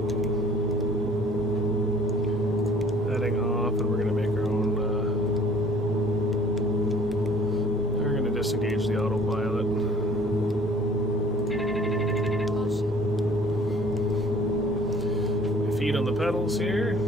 heading off and we're gonna make our own uh, we're gonna disengage the autopilot. Feet on the pedals here.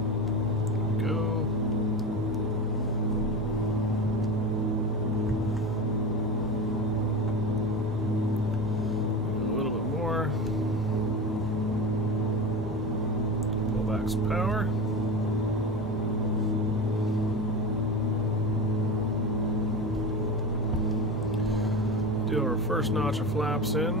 first notch of flaps in.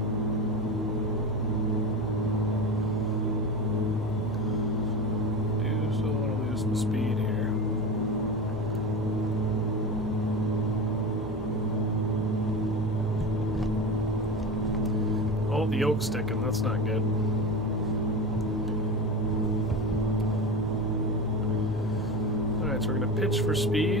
for speed.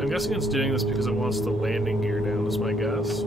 I'm guessing it's doing this because it wants the landing gear down, is my guess.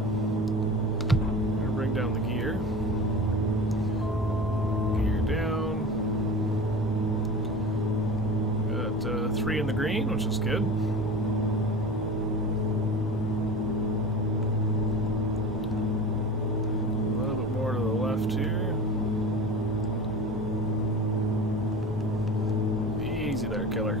killer. A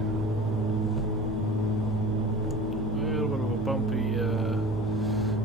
little bit of a bumpy, uh,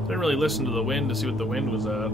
didn't really listen to the wind to see what the wind was at.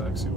sucks.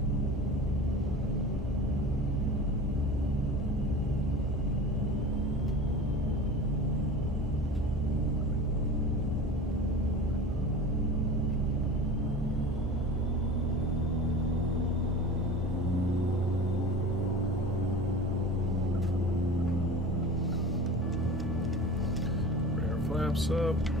Flaps up.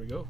We go.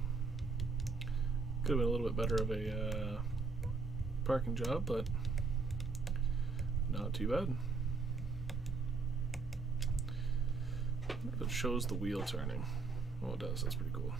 Could have been a little bit better of a uh, parking job, but not too bad. It shows the wheel turning. Oh, it does. That's pretty cool.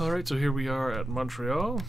Alright, so here we are at Montreal.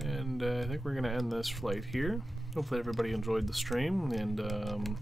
And uh, I think we're going to end this flight here. Hopefully everybody enjoyed the stream, and um,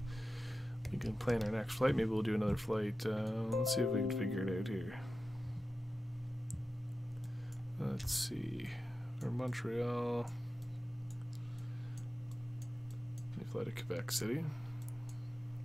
we can plan our next flight. Maybe we'll do another flight. Uh, let's see if we can figure it out here. Let's see. Or Montreal. We fly to Quebec City.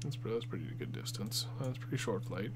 That's pretty, that's pretty good distance. That's a pretty short flight.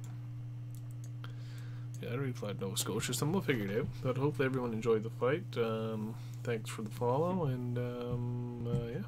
Yeah, I already flight Nova Scotia, so we'll figure it out. But hopefully everyone enjoyed the flight. Um, thanks for the follow, and um, uh, yeah,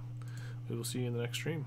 we will see you in the next stream.